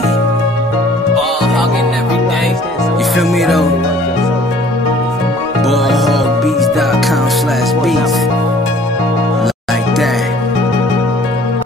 Ball hogging every day. You feel me though? Ballhogbeats.com slash beats. Like that.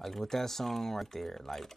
like with that song right there like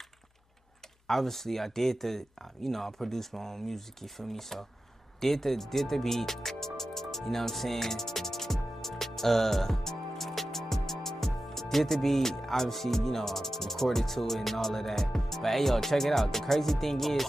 obviously i did the you know i produced my own music you feel me so did the did the beat you know what i'm saying uh did the beat obviously you know recorded to it and all of that but hey yo check it out the crazy thing is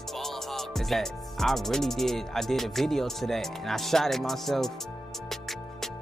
is that I really did I did a video to that and I shot it myself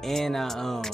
and I um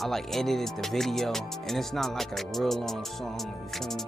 I like edited the video and it's not like a real long song, you feel me?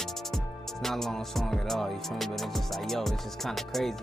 It's not a long song at all, you feel me? But it's just like, yo, it's just kinda crazy.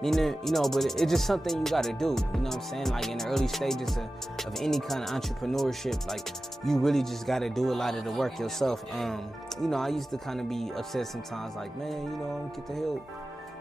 Meaning, you know, but it's just something you gotta do. You know what I'm saying? Like in the early stages of, of any kind of entrepreneurship, like you really just gotta do a lot of the work yourself. Um, you know, I used to kind of be upset sometimes, like, man, you know, I don't get the help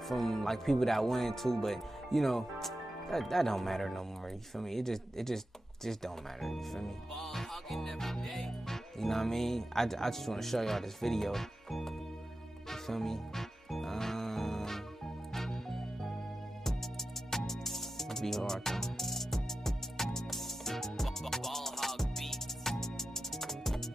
from like people that wanted to, but you know, that, that don't matter no more. You feel me? It just it just just don't matter. You feel me? You know what I mean? I, I just want to show y'all this video. You feel me? Um, be hard.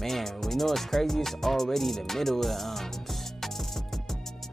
Man, we know it's crazy. It's already the middle of um,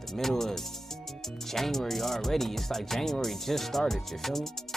the middle of January already. It's like January just started. You feel me?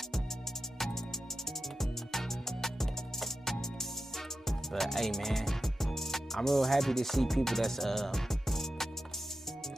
But hey, man, I'm real happy to see people that's uh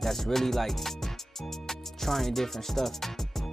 that's really like trying different stuff.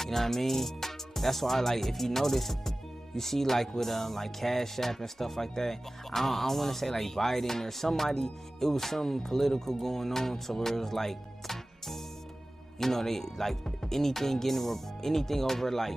You know what I mean? That's why like if you notice, you see like with um like Cash App and stuff like that. I don't, I don't want to say like Biden or somebody. It was some political going on to where it was like, you know, they like anything getting anything over like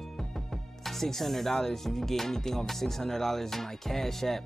six hundred dollars. If you get anything over six hundred dollars in like Cash App,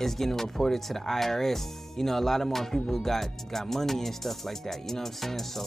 it's getting reported to the IRS. You know, a lot of more people got got money and stuff like that. You know what I'm saying? So,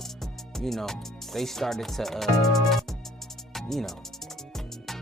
you know, they started to, uh, you know,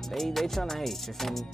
they they trying to hate. You feel me?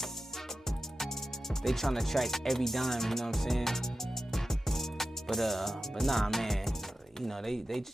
They trying to track every dime. You know what I'm saying? But uh, but nah, man. You know, they they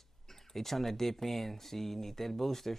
they trying to dip in. See, you need that booster.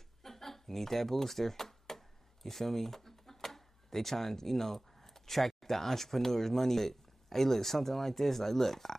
You need that booster. You feel me? They trying, you know, the entrepreneur's money. But, hey, look, something like this, like, look, I,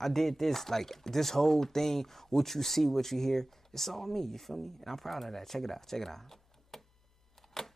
I did this, like, this whole thing, what you see, what you hear, it's all me, you feel me? And I'm proud of that. Check it out, check it out.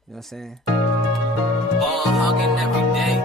You know what I'm saying? Ball hogging every day.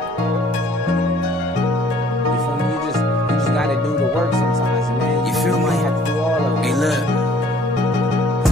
You feel me? You just, you just gotta do the work sometimes, man. You feel me? You have to do all of it. Hey, look.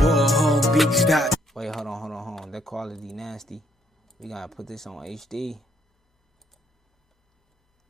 Ballhogbeats.com Wait, hold on, hold on, hold on. That quality nasty. We gotta put this on HD.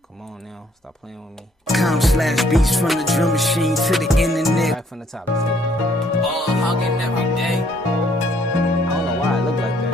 Come on now, stop playing with me. Com slash beats from the drum machine to the internet. Back from the top. Let's get. Ball hogging every day. I don't know why it looked like that.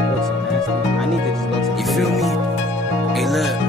It looks so nasty. I need to just go to You feel me? Hey, look.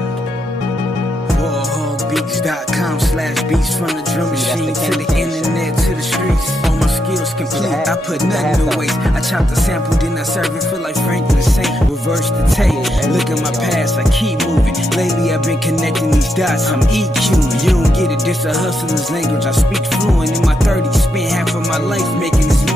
Ballhogbeats.com slash beats from the drum machine to the Kenny King shit. internet to the streets. All my skills complete. I put nothing to waste. I chop the sample, then I serve it. Feel like Franklin Saint. Reverse the tape. Look at my past, I keep moving. Lately, I've been connecting these dots. I'm EQ. You don't get it. This a hustler's language. I speak fluent in my 30s. Spent half of my life making this.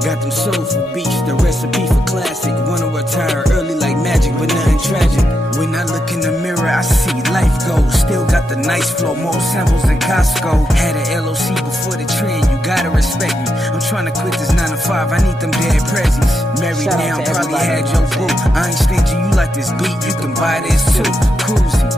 Got them soulful beats, the recipe for classic. Wanna retire early like magic, but nothing tragic. When I look in the mirror, I see life goes. Still got the nice flow, more samples than Costco. Had a LOC before the trend, you gotta respect me. I'm trying to quit this 9 to 5, I need them dead presents. Married Shout now, probably had your boo. I ain't stingy, you like this beat, you can buy this too. Cruising,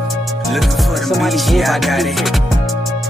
looking for the Somebody beats, yeah, I got it.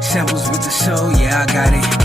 Samples with the soul, yeah, I got it.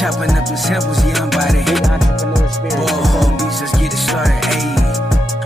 Chopping up the samples, yeah, I'm. Big entrepreneur spirit. you feel beats, let's get it started, ayy.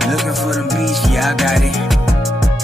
Looking for them beats, yeah, I got it.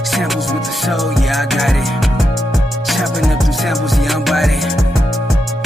Samples with the soul, yeah, I got it. Chopping up them samples, yeah, I'm about it.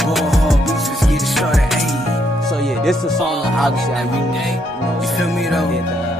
Whoa, beats, let's get it started, ayy. So yeah, this is a song that obviously I use. You, know You feel me, though?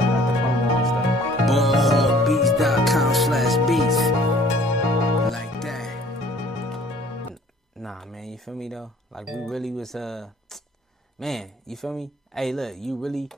You feel me though? Like we really was uh, man, you feel me? Hey, look, you really,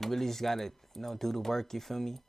you really just gotta, you know, do the work. You feel me?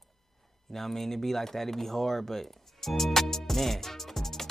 You know what I mean? It'd be like that. it'd be hard, but man,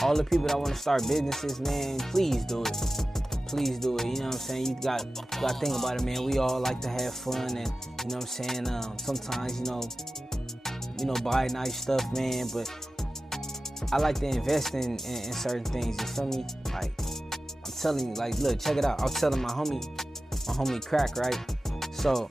all the people that want to start businesses, man, please do it. Please do it. You know what I'm saying? You got, you got to think about it, man. We all like to have fun, and you know what I'm saying. Um, sometimes, you know, you know, buy nice stuff, man, but I like to invest in, in, in certain things. You feel me? Like telling you, like, look, check it out. I was telling my homie, my homie Crack, right? So,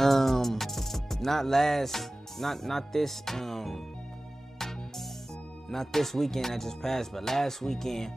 um, not last, not not this, um, not this weekend that just passed, but last weekend,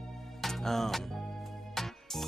um,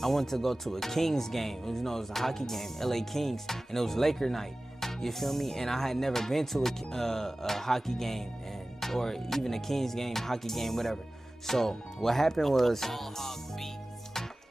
I went to go to a Kings game. You know, it was a hockey game, LA Kings, and it was Laker night. You feel me? And I had never been to a, uh, a hockey game, and or even a Kings game, hockey game, whatever. So what happened was.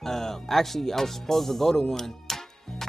Um, actually, I was supposed to go to one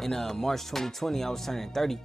in uh, March 2020. I was turning 30,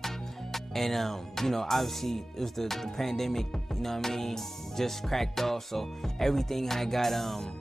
and um, you know, obviously it was the, the pandemic. You know what I mean? Just cracked off, so everything had got um,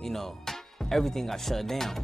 you know, everything got shut down.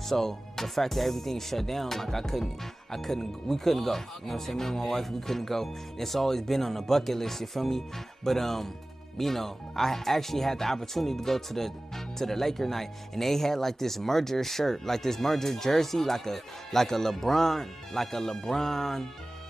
So the fact that everything shut down, like I couldn't, I couldn't, we couldn't go. You know what I'm saying? Me and my wife, we couldn't go. It's always been on the bucket list. You feel me? But um, you know, I actually had the opportunity to go to the to the Laker night, and they had like this merger shirt, like this merger jersey, like a like a LeBron, like a LeBron.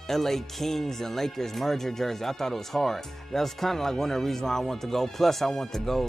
LA Kings and Lakers merger jersey. I thought it was hard. That was kind of like one of the reasons why I want to go. Plus, I want to go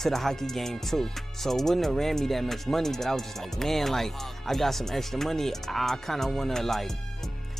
to the hockey game too. So it wouldn't have ran me that much money, but I was just like, man, like I got some extra money. I kind of want to like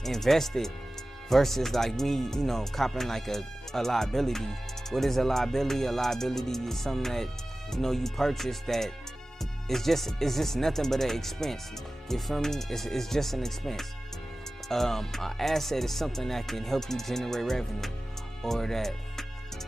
invest it versus like me, you know, copping like a, a liability. What is a liability? A liability is something that you know you purchase that it's just it's just nothing but an expense. You feel me? It's, it's just an expense. Um, an asset is something that can help you generate revenue or that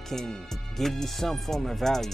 can give you some form of value.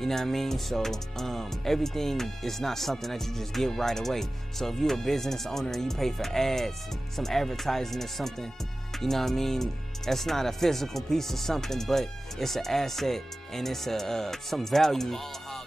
You know what I mean? So um, everything is not something that you just get right away. So if you're a business owner and you pay for ads, some advertising or something, you know what I mean? That's not a physical piece of something, but it's an asset and it's a uh, some value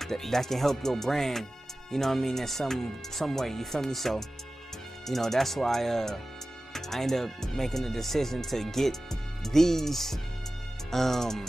that, that can help your brand. You know what I mean? In some some way. You feel me? So you know that's why uh, I end up making the decision to get these um,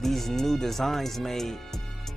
these new designs made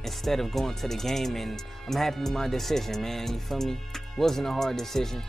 instead of going to the game and I'm happy with my decision, man. You feel me? Wasn't a hard decision,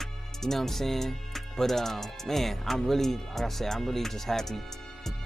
you know what I'm saying? But uh man, I'm really like I said, I'm really just happy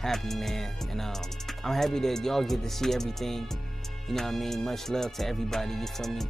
happy, man. And um, I'm happy that y'all get to see everything. You know what I mean? Much love to everybody. You feel me?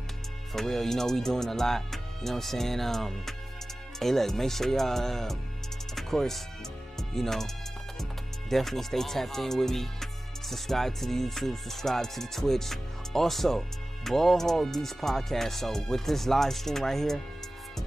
For real. You know we doing a lot. You know what I'm saying? Um, hey, look, make sure y'all, uh, of course, you know, definitely stay tapped in with me. Subscribe to the YouTube. Subscribe to the Twitch. Also, Ball Hog Beats podcast. So with this live stream right here,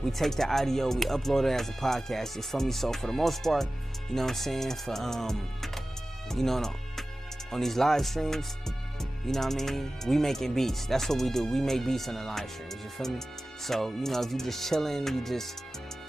we take the audio, we upload it as a podcast. You feel me? So for the most part, you know what I'm saying? For um, you know, no, on these live streams, you know what I mean? We making beats. That's what we do. We make beats on the live streams. You feel me? So you know, if you just chilling, you just,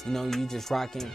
you know, you just rocking.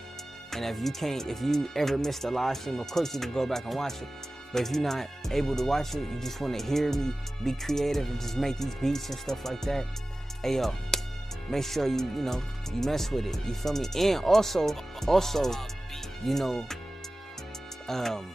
And if you can't, if you ever missed a live stream, of course you can go back and watch it. But if you're not able to watch it, you just want to hear me be creative and just make these beats and stuff like that. Hey yo, make sure you you know you mess with it. You feel me? And also also, you know, um,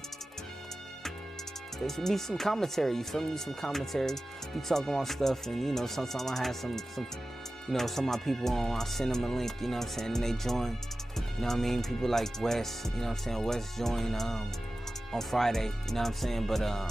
there should be some commentary. You feel me? Some commentary. We talking about stuff, and you know, sometimes I have some some, you know, some of my people on. I send them a link. You know what I'm saying? And they join. You know what I mean? People like Wes. You know what I'm saying? Wes joined um on Friday. You know what I'm saying? But um.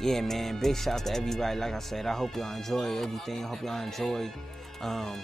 Yeah, man. Big shout out to everybody. Like I said, I hope y'all enjoy everything. I hope y'all enjoy um,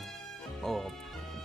or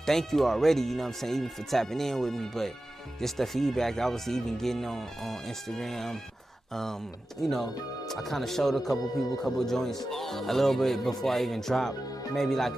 thank you already, you know what I'm saying, even for tapping in with me, but just the feedback I was even getting on, on Instagram. Um, you know, I kind of showed a couple people, a couple joints a little bit before I even dropped. Maybe like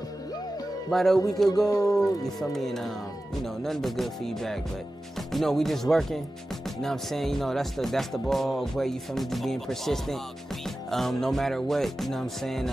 about a week ago, you feel me? And, um, you know, nothing but good feedback, but, you know, we just working. You know what I'm saying? You know, that's the that's the ball way, you feel me? Just being persistent. Um, no matter what, you know what I'm saying?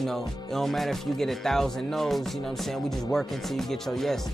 You know, it don't matter if you get a thousand no's, you know what I'm saying? We just work until you get your yes.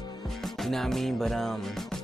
You know what I mean? But um,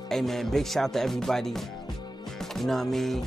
hey man, big shout to everybody. You know what I mean?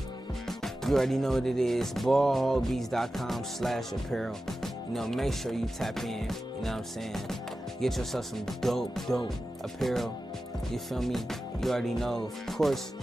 You already know what it is. Ballhogbeats.com slash apparel. You know, make sure you tap in. You know what I'm saying? Get yourself some dope, dope apparel. You feel me? You already know. Of course,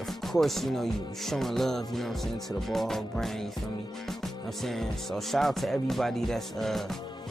of course, you know, you showing love, you know what I'm saying, to the Ball Hog brand, you feel me? You know what I'm saying? So shout out to everybody that's uh,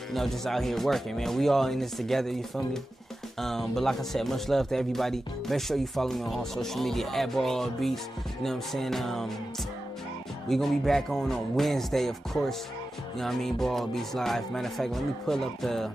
you know, just out here working, man. We all in this together, you feel me? Um, but like I said, much love to everybody. Make sure you follow me on all social media at Ball Beats. You know what I'm saying? Um, we gonna be back on on Wednesday, of course. You know what I mean? Ball Beats live. Matter of fact, let me pull up the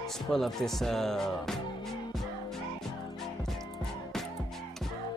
let's pull up this uh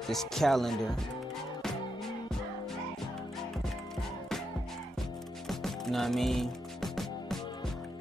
this calendar. You know what I mean?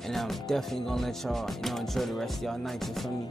And I'm definitely gonna let y'all, you know, enjoy the rest of y'all nights. you feel me?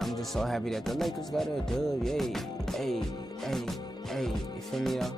I'm just so happy that the Lakers got a dub, yay, hey, hey, hey, you feel me though?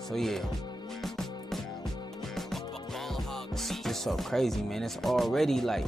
So yeah. It's just so crazy, man. It's already like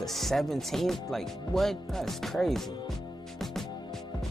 the 17th. Like, what? That's crazy.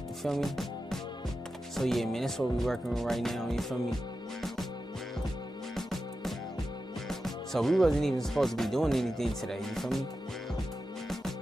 You feel me? So yeah, man, that's what we're working with right now. You feel me? So we wasn't even supposed to be doing anything today. You feel me?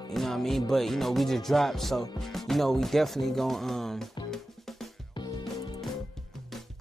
You know what I mean? But you know, we just dropped, so you know, we definitely gonna um.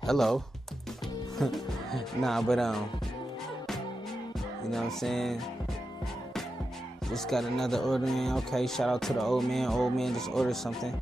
Hello. nah, but um. You know what I'm saying? Just got another order in. Okay, shout out to the old man. Old man just ordered something.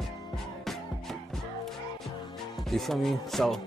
You feel me? So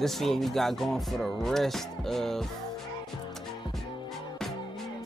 this is what we got going for the rest of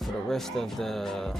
for the rest of the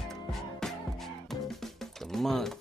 the month.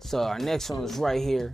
So our next one is right here.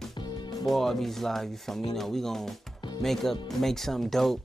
Beats Live, you feel me? You know, we gonna make up make something dope.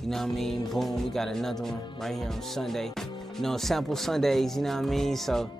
You know what I mean? Boom, we got another one right here on Sunday. You know, sample Sundays, you know what I mean? So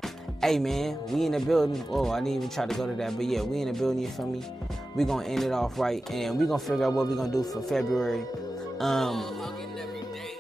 hey man, we in the building. Oh, I didn't even try to go to that, but yeah, we in the building, you feel me? we gonna end it off right and we gonna figure out what we gonna do for February. Um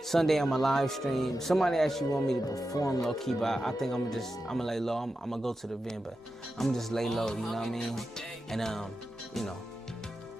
Sunday I'm a live stream. Somebody actually want me to perform low key, but I think I'm just I'm gonna lay low. I'm, I'm gonna go to the event, but I'm just lay low. You know what I mean? And um, you know,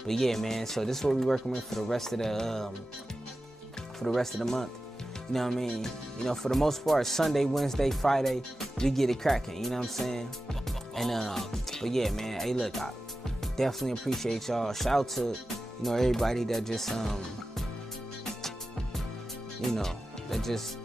but yeah, man. So this is what we working with for the rest of the um, for the rest of the month. You know what I mean? You know, for the most part, Sunday, Wednesday, Friday, we get it cracking. You know what I'm saying? And um, but yeah, man. Hey, look, I definitely appreciate y'all. Shout out to you know everybody that just um you know, that just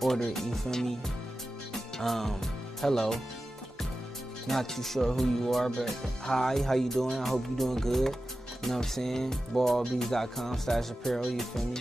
ordered, you feel me? Um, hello. Not too sure who you are, but hi, how you doing? I hope you're doing good. You know what I'm saying? Ballbees.com slash apparel, you feel me?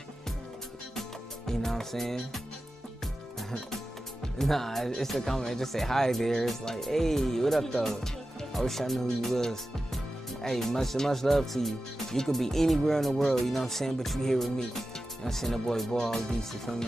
You know what I'm saying? nah, it's a comment. Just say hi there. It's like, hey, what up though? I wish I knew who you was. Hey, much much love to you. You could be anywhere in the world, you know what I'm saying, but you here with me. You know what I'm saying? The boy Ball Beast, you feel me?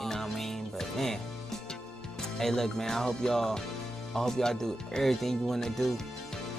You know what I mean? But man, hey, look, man. I hope y'all, I hope y'all do everything you want to do.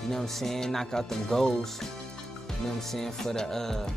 You know what I'm saying? Knock out them goals. You know what I'm saying for the, uh,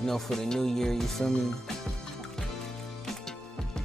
you know, for the new year. You feel me?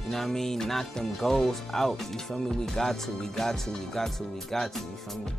You know what I mean? Knock them goals out. You feel me? We got to. We got to. We got to. We got to. You feel me?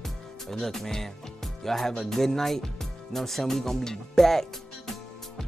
But look, man. Y'all have a good night. You know what I'm saying? We gonna be back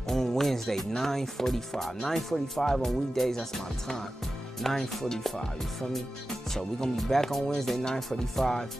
on Wednesday, 9:45. 9:45 on weekdays. That's my time. 9:45. You feel me? So we gonna be back on Wednesday, 9:45.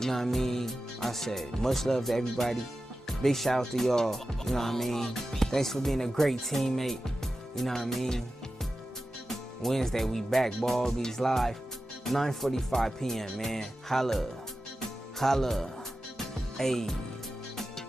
You know what I mean? I said much love to everybody. Big shout out to y'all. You know what I mean? Thanks for being a great teammate. You know what I mean? Wednesday we back. Ball live. 9:45 p.m. Man, holla, holla, hey,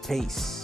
peace.